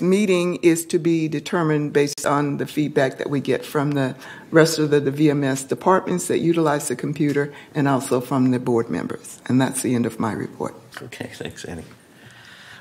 meeting is to be determined based on the feedback that we get from the rest of the, the VMS departments that utilize the computer and also from the board members. And that's the end of my report. Okay, thanks, Annie.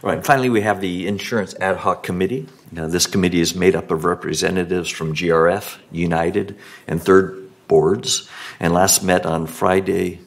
All right, finally, we have the Insurance Ad Hoc Committee. Now, this committee is made up of representatives from GRF, United, and third boards, and last met on Friday.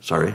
Sorry.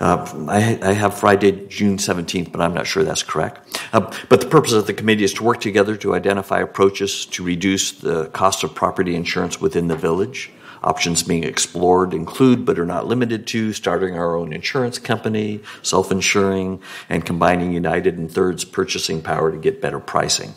Uh, I, I, have Friday, June 17th, but I'm not sure that's correct. Uh, but the purpose of the committee is to work together to identify approaches to reduce the cost of property insurance within the village. Options being explored include but are not limited to starting our own insurance company, self insuring, and combining United and Third's purchasing power to get better pricing.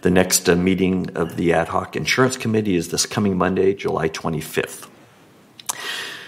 The next uh, meeting of the Ad hoc Insurance Committee is this coming Monday, July 25th.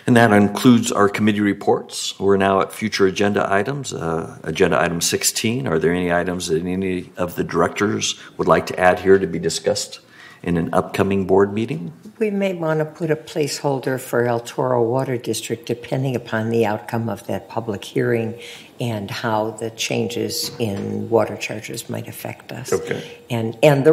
And that includes our committee reports. We're now at future agenda items. Uh, agenda item 16. Are there any items that any of the directors would like to add here to be discussed in an upcoming board meeting? We may want to put a placeholder for El Toro Water District depending upon the outcome of that public hearing and how the changes in water charges might affect us. Okay. And, and the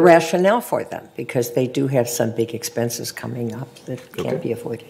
rationale for them, because they do have some big expenses coming up that Okay. can't be avoided.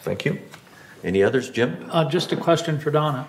Thank you. Any others, Jim? Uh, just a question for Donna.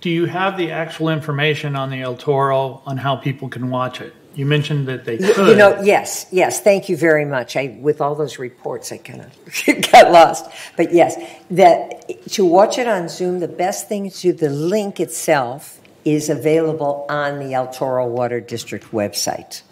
Do you have the actual information on the El Toro on how people can watch it? You mentioned that they could. You know, yes, yes, thank you very much. I, with all those reports, I kind of got lost. But yes, that, to watch it on Zoom, the best thing to, the link itself is available on the El Toro Water District website.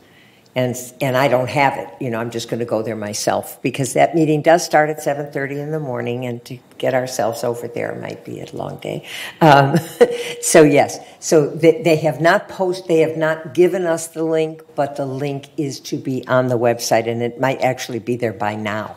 And, and I don't have it, you know, I'm just going to go there myself because that meeting does start at 7:30 in the morning and to get ourselves over there might be a long day. Um, so yes, so they, they have not post, they have not given us the link, but the link is to be on the website and it might actually be there by now.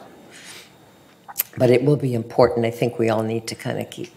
But it will be important. I think we all need to kind of keep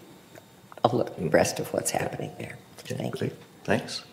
a look abreast of what's happening there. Thank you. Thanks.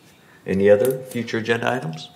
Any other future agenda items?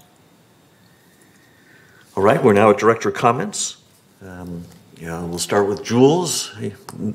All right, we're now at director comments. Um, yeah, we'll start with Jules.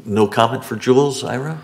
No comment for Jules, Ira?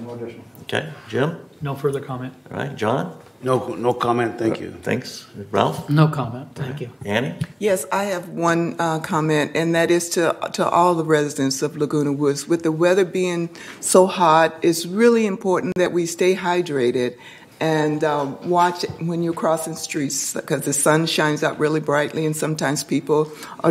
No additional. Okay, Jim? No further comment. All right, John? No, no comment, thank you. Thanks. Ralph? No comment. Thank you. Annie? Yes, I have one uh, comment, and that is to to all the residents of Laguna Woods. With the weather being so hot, it's really important that we stay hydrated and um, watch when you're crossing streets because the sun shines out really brightly, and sometimes people are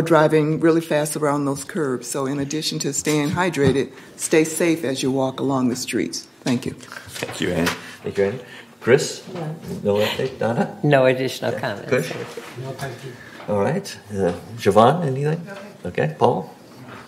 driving really fast around those curbs. So, in addition to staying hydrated, stay safe as you walk along the streets. Thank you. Thank you, Anne. Thank you, Anne. Chris? No update? Donna? No additional comments. Good. No, thank you. All right. Uh, Siobhan, anything? Okay. Paul?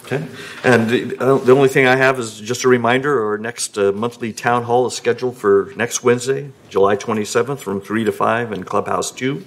Okay. And the uh, only thing I have is just a reminder, our next uh, monthly town hall is scheduled for next Wednesday, July 27th, from 3 to 5 in Clubhouse 2.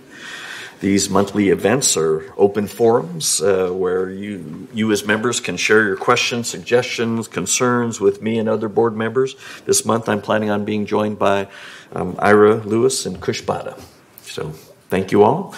These monthly events are open forums uh, where you, you as members can share your questions, suggestions, concerns with me and other board members. This month, I'm planning on being joined by um, Ira Lewis and Kush Bhada. So thank you all.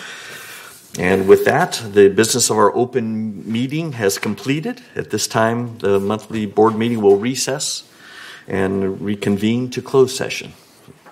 And with that, the business of our open meeting has completed. At this time, the monthly board meeting will recess and reconvene to close session.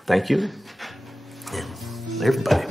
Thank you. Everybody.